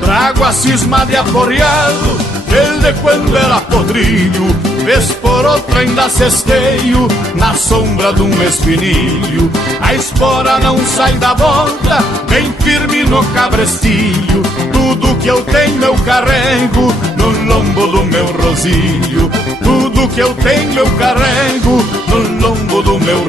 Trago a cisma de aporreado Desde quando era podrilho Vez por outra ainda cesteio Na sombra de um espinilho A espora não sai da volta Bem firme no cabrestilho Tudo que eu tenho eu carrego No lombo do meu rosilho Tudo que eu tenho eu carrego No lombo do meu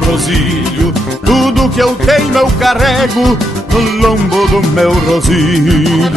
rosilho Tudo que eu tenho eu carrego No lombo do meu rosilho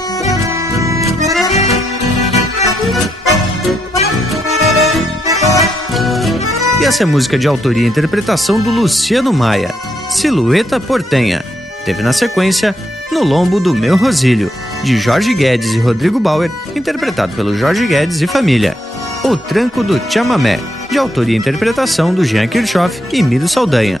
essa é música de autoria e interpretação do Luciano Maia, Silhueta Portenha. Teve na sequência No Lombo do Meu Rosílio, de Jorge Guedes e Rodrigo Bauer, interpretado pelo Jorge Guedes e família. O Tranco do Chamamé, de autoria e interpretação do Jean Kirchhoff e Miro Saldanha.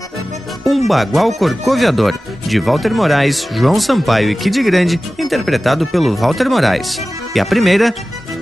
Um Bagual Corcoviador, de Walter Moraes, João Sampaio e Kid Grande, interpretado pelo Walter Moraes. E a primeira,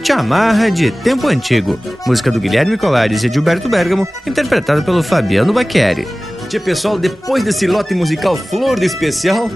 Chamarra de Tempo Antigo, música do Guilherme Colares e Gilberto Bergamo, interpretado pelo Fabiano Bacchieri. Tchê, pessoal, depois desse lote musical flor de especial,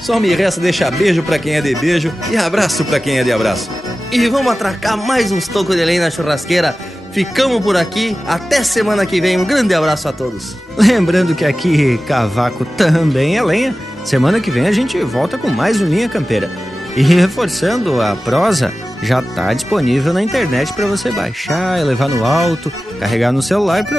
só me resta deixar beijo pra quem é de beijo e abraço pra quem é de abraço. E vamos atracar mais uns tocos de lenha na churrasqueira. Ficamos por aqui, até semana que vem. Um grande abraço a todos. Lembrando que aqui cavaco também é lenha. Semana que vem a gente volta com mais um Linha Campeira. E reforçando a prosa, já está disponível na internet para você baixar, levar no alto, carregar no celular para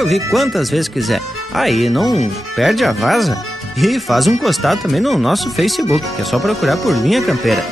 ouvir quantas vezes quiser. Aí não perde a vaza e faz um costado também no nosso Facebook, que é só procurar por Linha Campeira.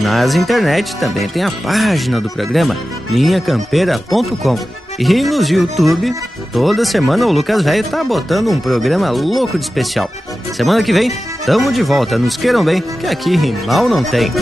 Nas internet também tem a página do programa linhacampeira.com e nos YouTube, toda semana o Lucas Velho tá botando um programa louco de especial. Semana que vem, tamo de volta, nos queiram bem, que aqui mal não tem.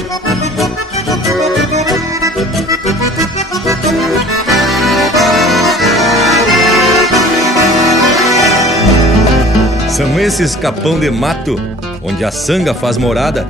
São esses capão de mato, onde a sanga faz morada,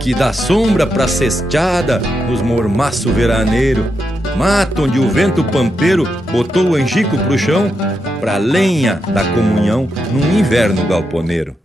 que dá sombra pra cesteada nos mormaço veraneiro. Mato onde o vento pampeiro botou o angico pro chão, pra lenha da comunhão num inverno galponeiro.